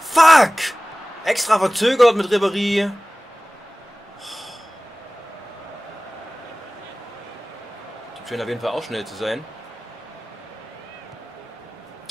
Fuck! Extra verzögert mit Ribery. Scheint auf jeden Fall auch schnell zu sein.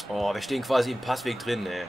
Oh, wir stehen quasi im Passweg drin, ey.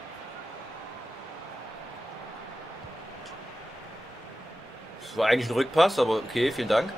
Das war eigentlich ein Rückpass, aber okay, vielen Dank.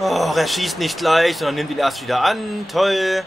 Oh, er schießt nicht gleich, sondern nimmt ihn erst wieder an. Toll.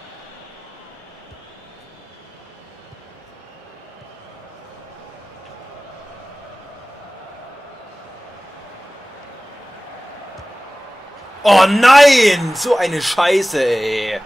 Oh nein! So eine Scheiße, ey.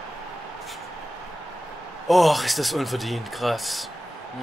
Och, ist das unverdient. Krass.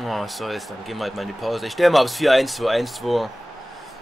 Oh, was soll's, dann gehen wir halt mal in die Pause. Ich stelle mal aufs 4-1-2, 1-2.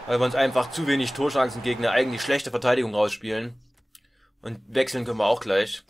Weil wir uns einfach zu wenig Torchancen gegen eine eigentlich schlechte Verteidigung rausspielen. Und wechseln können wir auch gleich.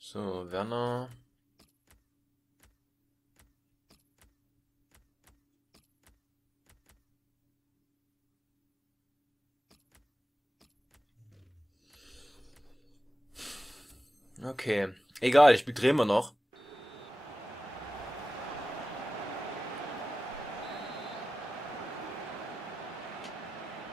So, Werner. Okay. Egal, ich drehen wir noch.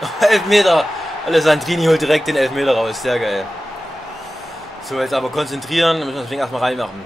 Elfmeter! Alessandrini holt direkt den Elfmeter raus. Sehr geil. So, jetzt aber konzentrieren. Müssen wir das Ding erstmal reinmachen.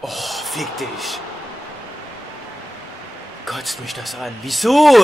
Oh, fick dich. Kotzt mich das an. Wieso?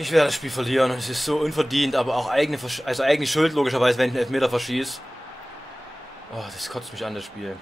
Ich werde das Spiel verlieren. Es ist so unverdient, aber auch eigene, also eigene Schuld logischerweise, wenn ich einen Elfmeter verschieße. Oh, das kotzt mich an, das Spiel.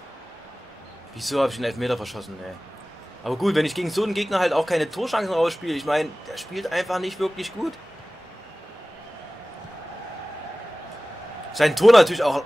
Wieso habe ich einen Elfmeter verschossen, ey? Aber gut, wenn ich gegen so einen Gegner halt auch keine Torchancen rausspiele, ich meine, der spielt einfach nicht wirklich gut. Sein Tor natürlich auch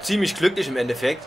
ziemlich glücklich im Endeffekt.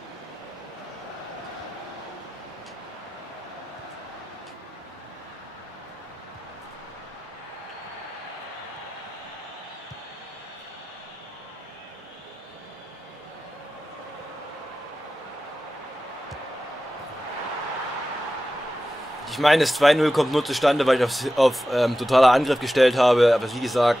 Meine, das 2-0 kommt nur zustande, weil ich auf, auf ähm, totaler Angriff gestellt habe. Aber wie gesagt,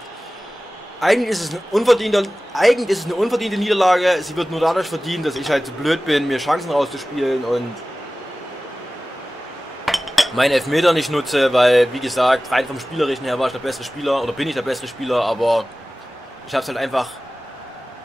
eigentlich ist es eine unverdiente, eigentlich ist es eine unverdiente Niederlage. Sie wird nur dadurch verdient, dass ich halt zu blöd bin, mir Chancen rauszuspielen und meinen Elfmeter nicht nutze, weil, wie gesagt, rein vom Spielerischen her war ich der bessere Spieler oder bin ich der bessere Spieler, aber ich habe es halt einfach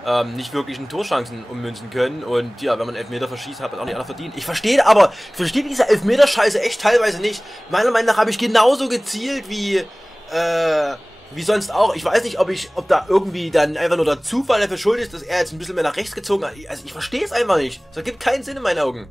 ähm, nicht wirklich in Torchancen ummünzen können. Und ja, wenn man Elfmeter verschießt, hat man auch nicht einer verdient. Ich verstehe aber, ich verstehe diese Elfmeter-Scheiße echt teilweise nicht. Meiner Meinung nach habe ich genauso gezielt wie, äh, wie sonst auch. Ich weiß nicht, ob ich, ob da irgendwie dann einfach nur der Zufall dafür schuld ist, dass er jetzt ein bisschen mehr nach rechts gezogen hat. Also ich verstehe es einfach nicht. Das ergibt keinen Sinn in meinen Augen.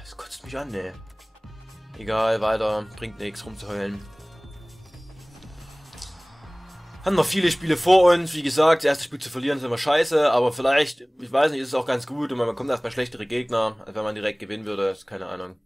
Das kotzt mich an, ne. Egal, weiter. Bringt nichts rumzuheulen. Haben noch viele Spiele vor uns. Wie gesagt, das erste Spiel zu verlieren ist immer scheiße, aber vielleicht, ich weiß nicht, ist es auch ganz gut und man kommt erstmal schlechtere Gegner, als wenn man direkt gewinnen würde. Ist keine Ahnung.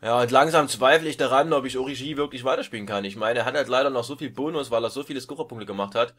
Ja, und langsam zweifle ich daran, ob ich Origi wirklich weiterspielen kann. Ich meine, er hat halt leider noch so viel Bonus, weil er so viele Scorerpunkte gemacht hat.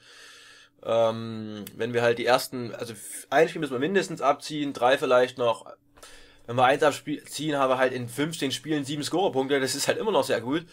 Ähm, wenn wir halt die ersten, also ein Spiel müssen wir mindestens abziehen, drei vielleicht noch. Wenn wir eins abziehen, haben wir halt in 15 Spielen sieben Scorerpunkte. Das ist halt immer noch sehr gut.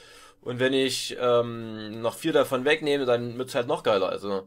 Und wenn ich ähm, noch vier davon wegnehme, dann wird's halt noch geiler. Also,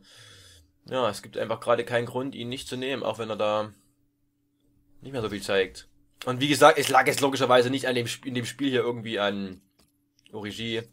ja, es gibt einfach gerade keinen Grund, ihn nicht zu nehmen, auch wenn er da nicht mehr so viel zeigt. Und wie gesagt, es lag jetzt logischerweise nicht an dem in dem Spiel hier irgendwie an Origi.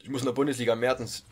Ich muss in der Bundesliga Mertens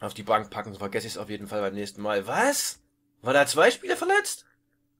auf die Bank packen, so vergesse ich es auf jeden Fall beim nächsten Mal. Was? War da zwei Spiele verletzt?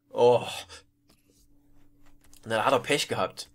Oh. Na, da hat er Pech gehabt.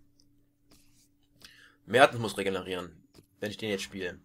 Mertens muss regenerieren wenn ich den jetzt spiele.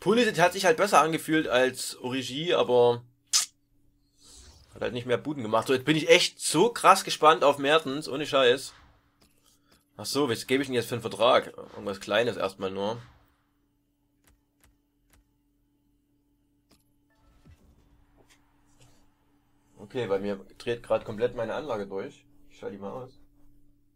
Pulisic hat sich halt besser angefühlt als Origi, aber hat halt nicht mehr Buden gemacht. So, jetzt bin ich echt so krass gespannt auf Mertens, ohne Scheiß. Ach so, was gebe ich denn jetzt für einen Vertrag? Irgendwas Kleines erstmal nur. Okay, bei mir dreht gerade komplett meine Anlage durch. Ich schalte die mal aus.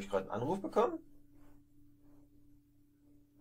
Habe ich gerade einen Anruf bekommen?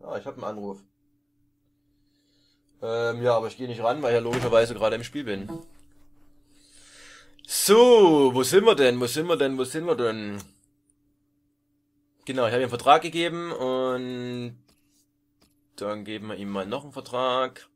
Ja, ich habe einen Anruf. Ähm, ja, aber ich gehe nicht ran, weil ich ja logischerweise gerade im Spiel bin. So, wo sind wir denn? Wo sind wir denn? Wo sind wir denn? Genau, ich habe ihm einen Vertrag gegeben und dann geben wir ihm mal noch einen Vertrag.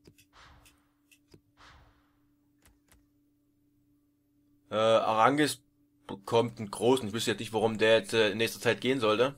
Äh, Arangis bekommt einen großen. Ich wüsste jetzt nicht, warum der jetzt äh, in nächster Zeit gehen sollte.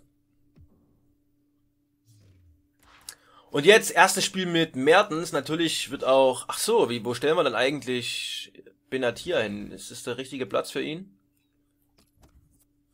Und jetzt erstes Spiel mit Mertens. Natürlich wird auch. Ach so, wie wo stellen wir dann eigentlich Benatia hin? Ist das der richtige Platz für ihn?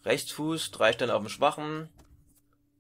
Rechtsfuß, drei Sterne auf dem Schwachen.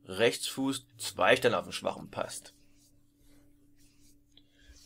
Rechtsfuß, zwei Sterne auf dem Schwachen passt.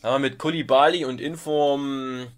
Dann haben wir mit Kulibali und Inform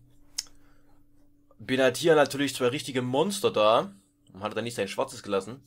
Benatia natürlich zwei richtige Monster da. Und hat er nicht sein Schwarzes gelassen.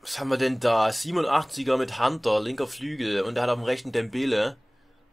Was haben wir denn da? 87er mit Hunter, linker Flügel. Und er hat auf dem rechten Dembele.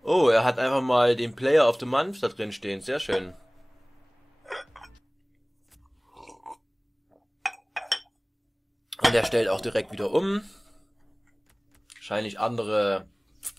Oh, er hat einfach mal den Player of the Month da drin stehen. Sehr schön. Und er stellt auch direkt wieder um. Wahrscheinlich andere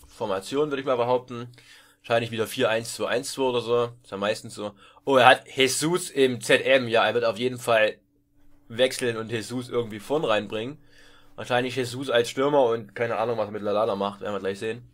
Formation, würde ich mal behaupten. Wahrscheinlich wieder 4-1-2-1-2 oder so. Ist ja meistens so. Oh, er hat Jesus im ZM. Ja, er wird auf jeden Fall wechseln und Jesus irgendwie vorn reinbringen. Wahrscheinlich Jesus als Stürmer und keine Ahnung, was er mit Lalana macht. Werden wir gleich sehen.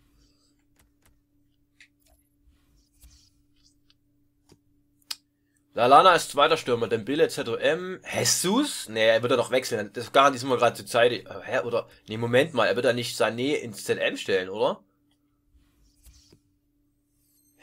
Lalana ist zweiter Stürmer, Dembele ZOM. Jesus? Nee, er wird er doch wechseln. Das garantiert wir gerade zur Zeit. Äh, hä? Oder? Nee, Moment mal, er wird da nicht Sané ins ZM stellen, oder?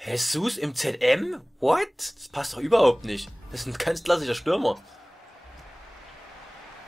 Jesus im ZM? What? Das passt doch überhaupt nicht. Das ist ein ganz klassischer Stürmer.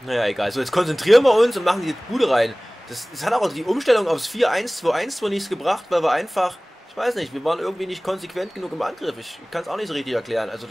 Naja, egal. So, jetzt konzentrieren wir uns und machen die Bude rein. Das, das hat auch die Umstellung aufs 4-1-2-1 nichts gebracht, weil wir einfach, ich weiß nicht, wir waren irgendwie nicht konsequent genug im Angriff. Ich, ich kann es auch nicht so richtig erklären. Also,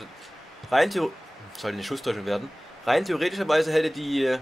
Rein theoretisch. Sollte eine Schusstäuschung werden. Rein theoretischerweise hätte die. Äh,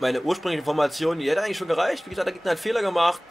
meine ursprüngliche Formation, die hätte eigentlich schon gereicht. Wie gesagt, der Gegner hat Fehler gemacht.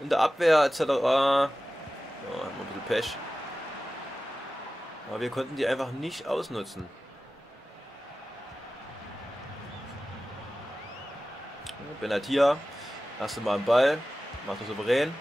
In der Abwehr etc. Oh, haben wir ein bisschen Pech. Aber wir konnten die einfach nicht ausnutzen. Benatia, erste Mal am Ball, macht er souverän.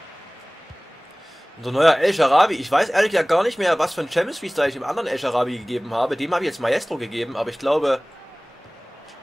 Unser neuer El Sharabi, ich weiß ehrlich gesagt gar nicht mehr, was für ein Chemistry Style ich dem anderen El Sharabi gegeben habe. Dem habe ich jetzt Maestro gegeben, aber ich glaube,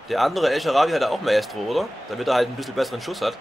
der andere El Sharabi hat auch Maestro, oder? Damit er halt ein bisschen besseren Schuss hat.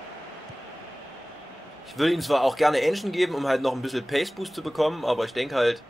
Ich würde ihm zwar auch gerne Engine geben, um halt noch ein bisschen Pace Boost zu bekommen, aber ich denke halt...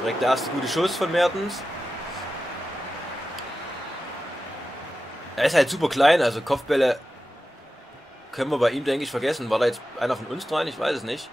Direkt der erste gute Schuss von Mertens. Er ist halt super klein, also Kopfbälle können wir bei ihm, denke ich, vergessen. War da jetzt einer von uns dran? Ich weiß es nicht.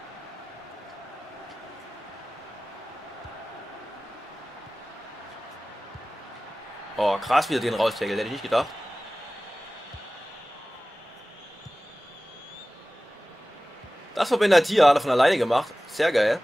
Oh, krass, wie er den raustackelt. Hätte ich nicht gedacht. Das war Benatia, hat er von alleine gemacht. Sehr geil.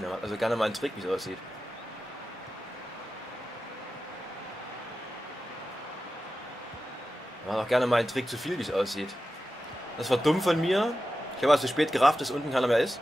Ja, also gerne mal einen Trick, wie es aussieht. War auch gerne mal ein Trick zu viel, wie es aussieht. Das war dumm von mir. Ich habe also spät gerafft, dass unten keiner mehr ist.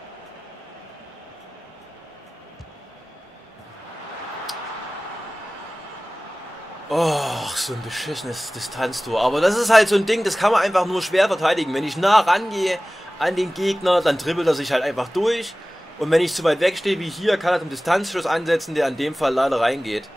Oh, so ein beschissenes Distanztor. Aber das ist halt so ein Ding, das kann man einfach nur schwer verteidigen. Wenn ich nah rangehe an den Gegner, dann dribbelt er sich halt einfach durch. Und wenn ich zu weit weg stehe wie hier, kann er einen Distanzschuss ansetzen, der in dem Fall leider reingeht.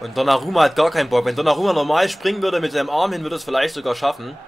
Und Donnarumma hat gar keinen Bock. Wenn Donnarumma normal springen würde mit seinem Arm hin, würde es vielleicht sogar schaffen.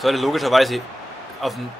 Sollte logischerweise auf den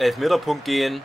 Elfmeterpunkt gehen.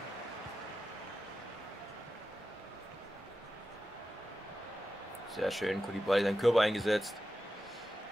Sehr schön, Kulibali seinen Körper eingesetzt.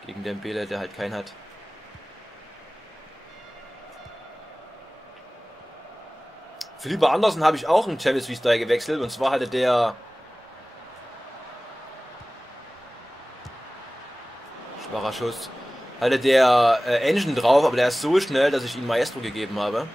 Gegen den Dembele, der halt keinen hat. Philippa Andersen habe ich auch einen Champions League Style gewechselt. Und zwar hatte der... Schwacher Schuss. Hatte der äh, Engine drauf, aber der ist so schnell, dass ich ihm Maestro gegeben habe.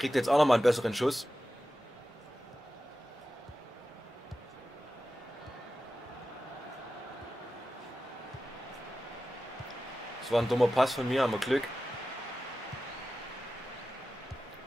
Kriegt jetzt auch nochmal einen besseren Schuss. Das war ein dummer Pass von mir, haben wir Glück.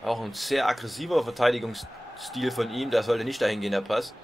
Auch ein sehr aggressiver Verteidigungsstil von ihm. Der sollte nicht dahin gehen, der Pass.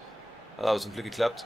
Hat aber zum Glück geklappt.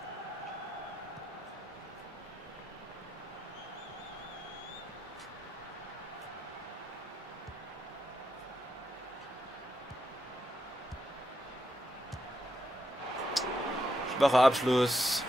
Schwacher Abschluss.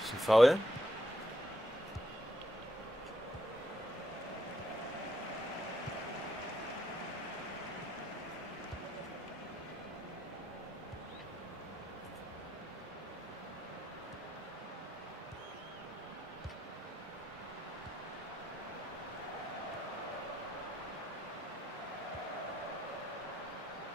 Das ist ein Foul.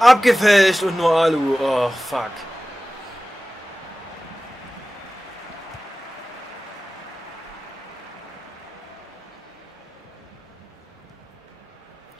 Abgefälscht und nur Alu. Oh, fuck.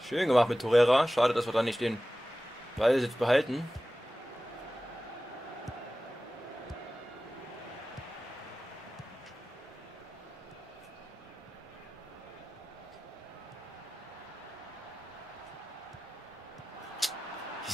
Schön gemacht mit Torreira. Schade, dass wir dann nicht den Ball jetzt behalten.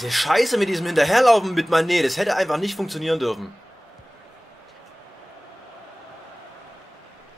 Diese Scheiße mit diesem Hinterherlaufen mit Manet, das hätte einfach nicht funktionieren dürfen.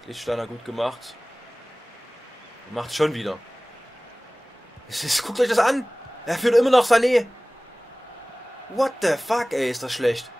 Lichtsteiner gut gemacht. Macht schon wieder. Es ist, guckt euch das an. Er führt immer noch Sané. What the fuck, ey, ist das schlecht.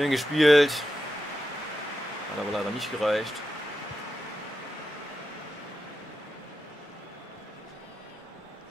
Schön gespielt. Hat aber leider nicht gereicht.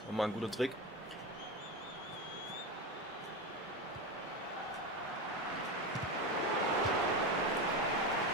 Nochmal ein guter Trick.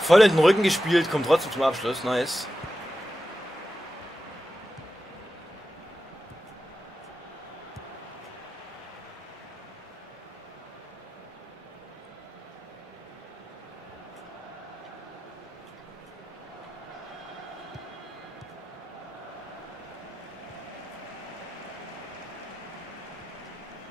Voll in den Rücken gespielt, kommt trotzdem zum Abschluss. Nice.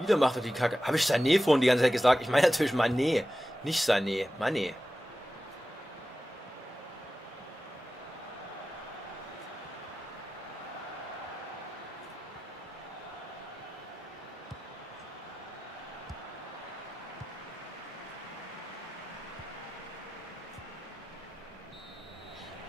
Wieder macht er die Kacke. Habe ich Sané vorhin die ganze Zeit gesagt? Ich meine natürlich Mané, nicht Sané. Mané.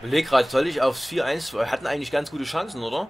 Beleg gerade, soll ich aufs 4-1? Wir hatten eigentlich ganz gute Chancen, oder?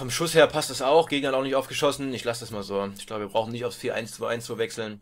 Vom Schuss her passt das auch. Gegner hat auch nicht aufgeschossen. Ich lasse das mal so. Ich glaube, wir brauchen nicht aufs 4-1-2-1 zu wechseln.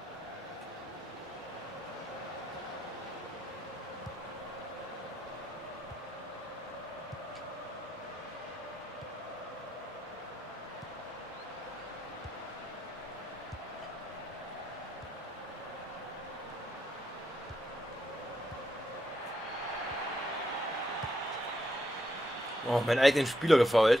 Meinen eigenen Spieler gefault.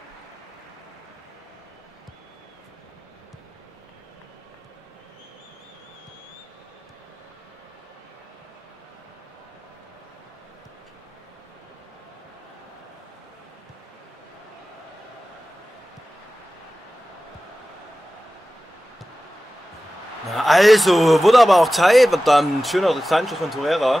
Na also, wurde aber auch Zeit, verdammt. Schöner Sancho von Torreira.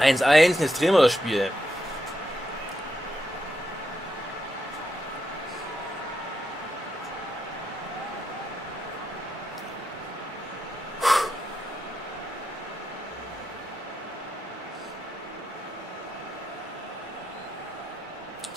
1-1, jetzt drehen wir das Spiel.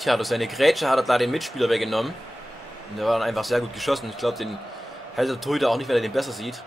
Tja, durch seine Grätsche hat er da den Mitspieler weggenommen. Und der war dann einfach sehr gut geschossen. Ich glaube, den hält der Torhüter auch nicht, wenn er den besser sieht.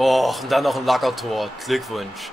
Och, und dann noch ein Lackertor. Glückwunsch.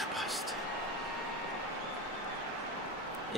Spaß.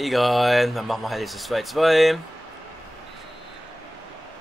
Egal, dann machen wir halt dieses 2-2.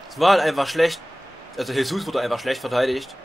Es war halt einfach schlecht. Also Jesus wurde einfach schlecht verteidigt.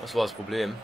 Das war das Problem.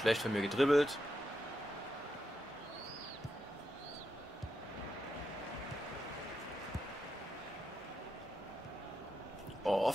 Schlecht von mir gedribbelt.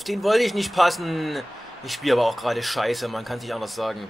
Den wollte ich nicht passen. Ich spiele aber auch gerade scheiße, man kann sich anders sagen.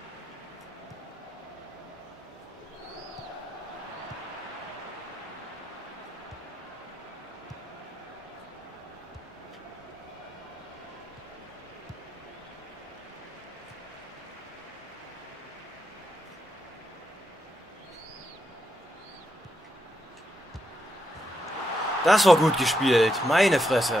Das war gut gespielt. Meine Fresse.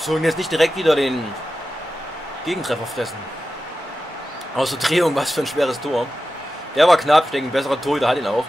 So, und jetzt nicht direkt wieder den Gegentreffer fressen. Außer Drehung, was für ein schweres Tor. Der war knapp, ich denke, ein besserer Torhüter hat ihn auch.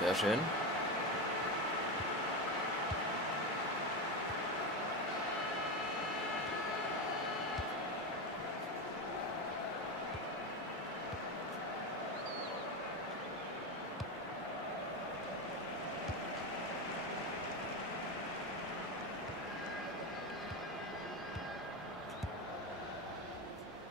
Sehr schön.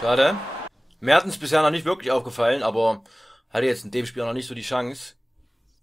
Schade. Mertens bisher noch nicht wirklich aufgefallen, aber hatte jetzt in dem Spiel noch nicht so die Chance.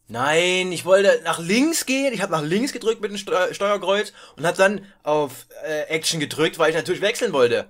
Nein, ich wollte nach links gehen. Ich habe nach links gedrückt mit dem Steu Steuerkreuz und habe dann auf äh, Action gedrückt, weil ich natürlich wechseln wollte.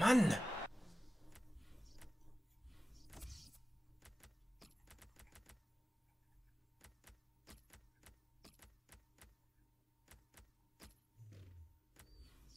Mann.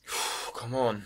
Puh, come on.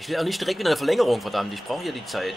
Ich will auch nicht direkt wieder eine Verlängerung, verdammt. Ich brauche hier die Zeit.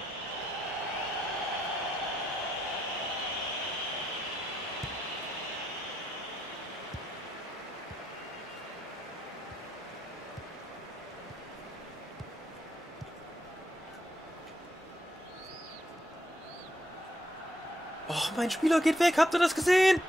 Oh, mein Spieler geht weg. Habt ihr das gesehen?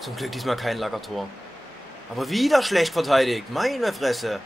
Zum Glück diesmal kein Lackertor. Aber wieder schlecht verteidigt. Meine Fresse.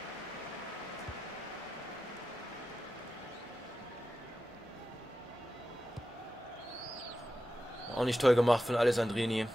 Auch nicht toll gemacht von Alessandrini.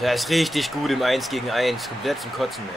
Der ist richtig gut im 1 gegen 1. Komplett zum Kotzen,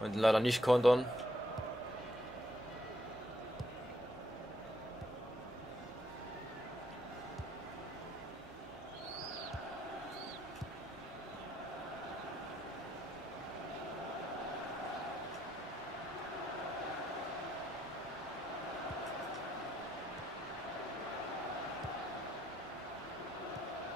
ey. Und leider nicht kontern.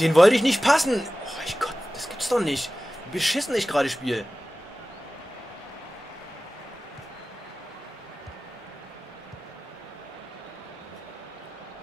Den wollte ich nicht passen. Oh ich Gott, das gibt's doch nicht. Wie beschissen ich gerade spiele.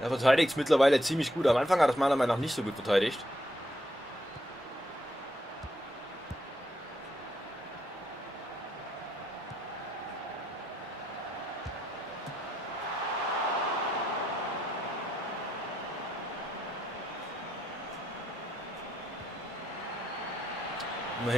Er verteidigt mittlerweile ziemlich gut. Am Anfang hat das meiner Meinung nach nicht so gut verteidigt.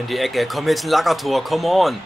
Immerhin die Ecke. Komm jetzt ein Lackertor. Come on.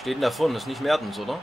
Steht denn da vorne? Das ist nicht Mertens, oder?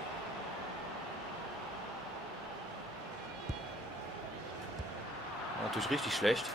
Natürlich richtig schlecht.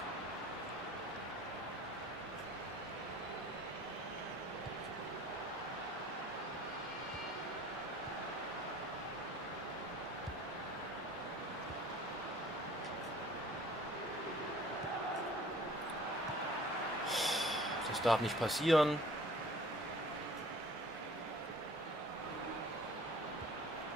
Darf nicht passieren.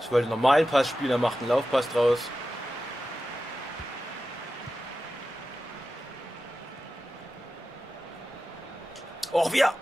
Ich wollte einen normalen Pass spielen, er macht einen Laufpass draus. Och, wir...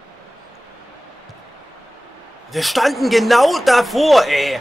Wir standen genau davor, ey.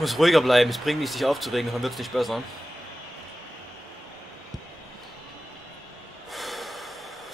Muss ruhiger bleiben. Es bringt nichts, sich aufzuregen, dann wird es nicht besser.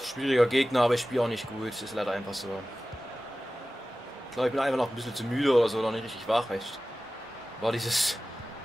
Schwieriger Gegner, aber ich spiele auch nicht gut. Das ist leider einfach so. Ich glaube, ich bin einfach noch ein bisschen zu müde oder so, noch nicht richtig wach. Echt. War dieses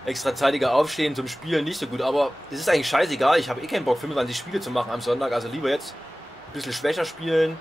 extra zeitige Aufstehen zum Spielen nicht so gut, aber es ist eigentlich scheißegal. Ich habe eh keinen Bock, 25 Spiele zu machen am Sonntag. Also lieber jetzt ein bisschen schwächer spielen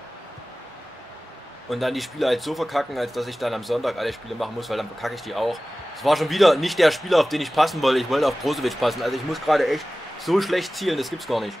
und dann die Spiele halt so verkacken, als dass ich dann am Sonntag alle Spiele machen muss, weil dann verkacke ich die auch. Es war schon wieder nicht der Spieler, auf den ich passen wollte. Ich wollte auf Brozovic passen. Also ich muss gerade echt so schlecht zielen, das gibt's gar nicht.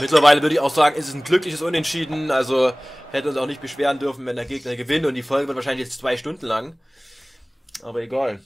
Mittlerweile würde ich auch sagen, ist es ein glückliches Unentschieden. Also hätte uns auch nicht beschweren dürfen, wenn der Gegner gewinnt. Und die Folge wird wahrscheinlich jetzt zwei Stunden lang. Aber egal.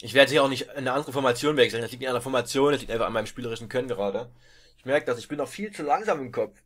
Ich werde hier auch nicht eine andere Formation wechseln. Das liegt nicht an der Formation, das liegt einfach an meinem spielerischen Können gerade. Ich merke das, ich bin noch viel zu langsam im Kopf.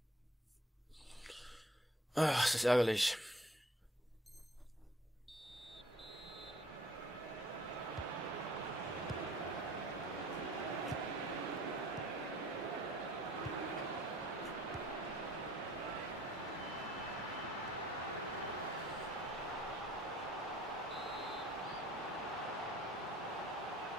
Ach, das ist ärgerlich.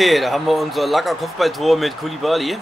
Okay, da haben wir unser Lacker Kopfballtor mit Kulibali.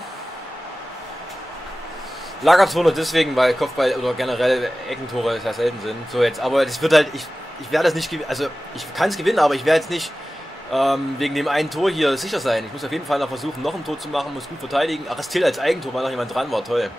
Lagertor nur deswegen, weil Kopfball oder generell Eckentore sehr selten sind. So jetzt, aber es wird halt, ich, ich werde das nicht gewinnen, also ich kann es gewinnen, aber ich werde jetzt nicht ähm, wegen dem einen Tor hier sicher sein. Ich muss auf jeden Fall noch versuchen, noch ein Tor zu machen, muss gut verteidigen. Ach, es zählt als Eigentor, weil noch jemand dran war, toll.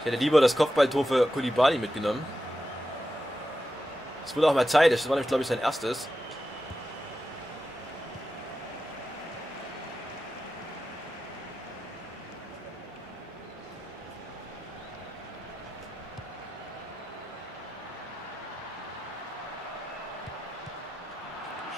Ich hätte lieber das Kopfballtor für Kulibali mitgenommen. Es wurde auch mal Zeit, das war nämlich, glaube ich, sein erstes.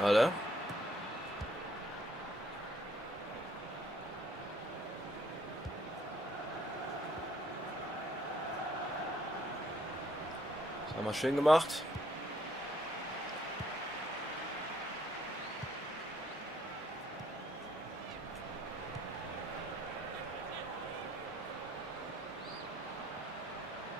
Schade. Das haben wir schön gemacht.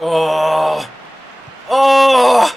Oh. Oh.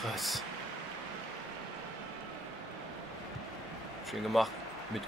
Krass. Schön gemacht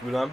Gulam.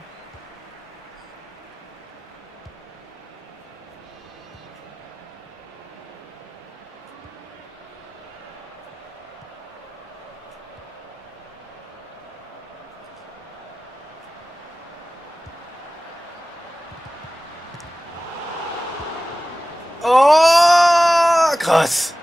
Oh, krass.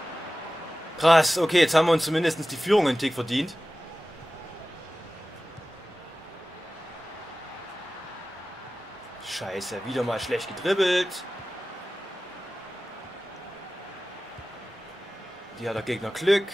Krass, okay, jetzt haben wir uns zumindest die Führung einen Tick verdient. Scheiße, wieder mal schlecht gedribbelt. Die hat der Gegner Glück.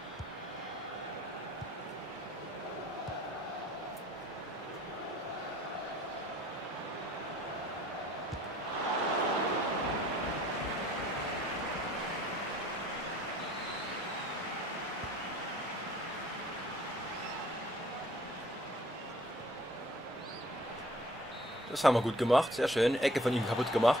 Das haben wir gut gemacht. Sehr schön. Ecke von ihm kaputt gemacht.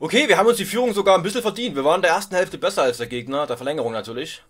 Okay, wir haben uns die Führung sogar ein bisschen verdient. Wir waren in der ersten Hälfte besser als der Gegner. Der Verlängerung natürlich.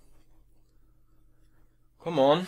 Come on.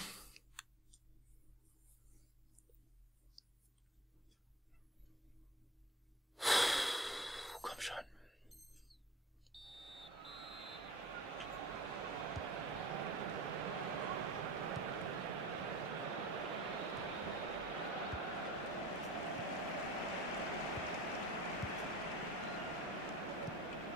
Komm schon.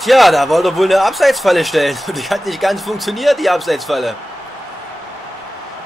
Tja, da wollte er wohl eine Abseitsfalle stellen. Und die hat nicht ganz funktioniert, die Abseitsfalle.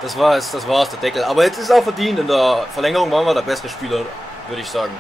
Das war's, das war's, der Deckel. Aber jetzt ist auch verdient. In der Verlängerung waren wir der bessere Spieler, würde ich sagen.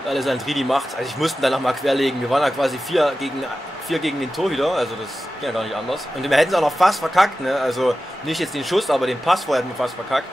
Und alles an Tridi macht. Also ich musste dann nochmal querlegen. Wir waren ja quasi vier gegen, vier gegen den Torhüter. Also das ging ja gar nicht anders. Und wir hätten es auch noch fast verkackt. Ne? Also nicht jetzt den Schuss, aber den Pass vorher hätten wir fast verkackt.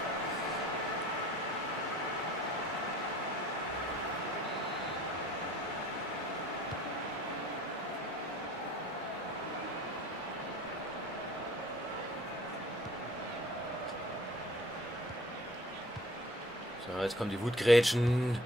Jetzt kommen die Wutgrätschen.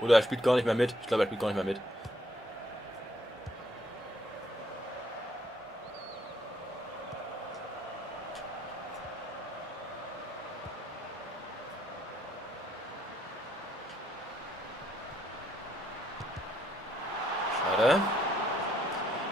Oder er spielt gar nicht mehr mit. Ich glaube, er spielt gar nicht mehr mit.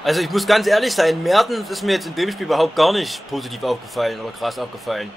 Also ich muss ganz ehrlich sein, Mertens ist mir jetzt in dem Spiel überhaupt gar nicht positiv aufgefallen oder krass aufgefallen.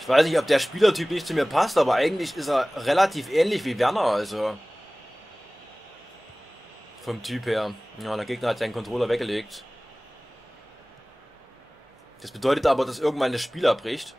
Ich weiß nicht, ob der Spielertyp nicht zu mir passt, aber eigentlich ist er relativ ähnlich wie Werner, also. Vom Typ her. Ja, der Gegner hat seinen Controller weggelegt. Das bedeutet aber, dass irgendwann das Spiel abbricht.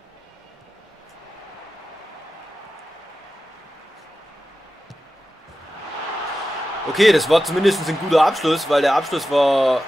Okay, das war zumindest ein guter Abschluss, weil der Abschluss war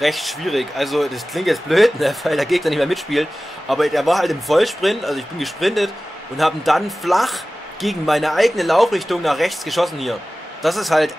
recht schwierig. Also das klingt jetzt blöd, ne, weil der Gegner nicht mehr mitspielt. Aber der war halt im Vollsprint, also ich bin gesprintet und habe dann flach gegen meine eigene Laufrichtung nach rechts geschossen hier. Das ist halt,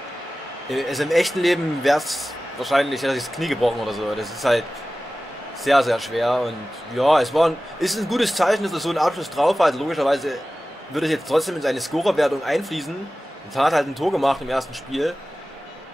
also im echten Leben wäre es wahrscheinlich, hätte ich das Knie gebrochen oder so. Das ist halt sehr, sehr schwer und ja, es war ein, ist ein gutes Zeichen, dass er so einen Abschluss drauf hat. Also logischerweise würde es jetzt trotzdem in seine Scorerwertung einfließen. Und hat halt ein Tor gemacht im ersten Spiel.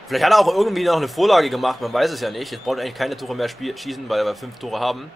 Vielleicht hat er auch irgendwie noch eine Vorlage gemacht, man weiß es ja nicht. Jetzt braucht er eigentlich keine Tore mehr schießen, weil wir fünf Tore haben.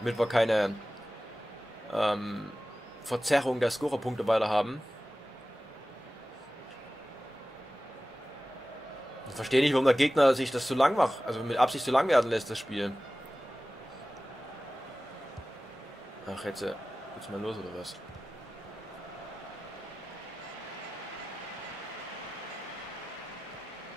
Damit wir keine ähm, Verzerrung der Scorerpunkte weiter haben. Ich verstehe nicht, warum der Gegner sich das so lang macht, also mit Absicht so lang werden lässt, das Spiel. Ach, jetzt äh, geht's mal los oder was?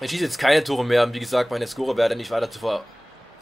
Ich schieße jetzt keine Tore mehr, wie gesagt, meine Score werde nicht weiter zu ver...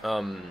Ähm,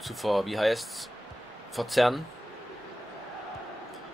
zu ver... wie heißt's? Verzerren.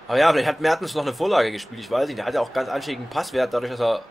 Aber ja, vielleicht hat Mertens noch eine Vorlage gespielt, ich weiß nicht. Der hat ja auch ganz anständigen Passwert, dadurch, dass er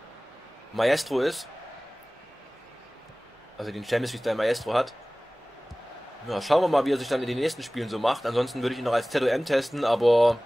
Maestro ist. Also den Champions wie der Maestro hat. Ja, schauen wir mal, wie er sich dann in den nächsten Spielen so macht. Ansonsten würde ich ihn noch als ZOM testen, aber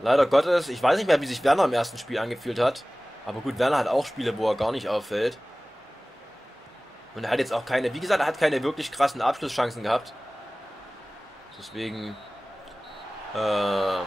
leider Gottes, ich weiß nicht mehr, wie sich Werner im ersten Spiel angefühlt hat. Aber gut, Werner hat auch Spiele, wo er gar nicht auffällt. Und er hat jetzt auch keine, wie gesagt, er hat keine wirklich krassen Abschlusschancen gehabt. Deswegen ähm,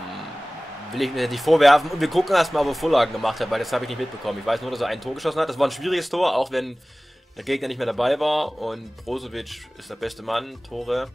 will ich mir nicht vorwerfen. Und wir gucken erstmal, ob er Vorlagen gemacht hat, weil das habe ich nicht mitbekommen. Ich weiß nur, dass er ein Tor geschossen hat. Das war ein schwieriges Tor, auch wenn der Gegner nicht mehr dabei war. Und Brozovic ist der beste Mann. Tore.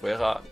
Troera,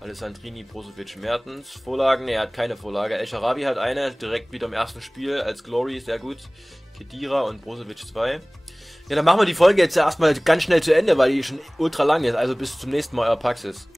Alessandrini, Brozovic, Mertens. Vorlagen, er hat keine Vorlage. El Sharabi hat eine, direkt wieder im ersten Spiel als Glory, sehr gut. Kedira und Brozovic zwei. Ja, dann machen wir die Folge jetzt erstmal ganz schnell zu Ende, weil die schon ultra lang ist. Also bis zum nächsten Mal, euer Paxis.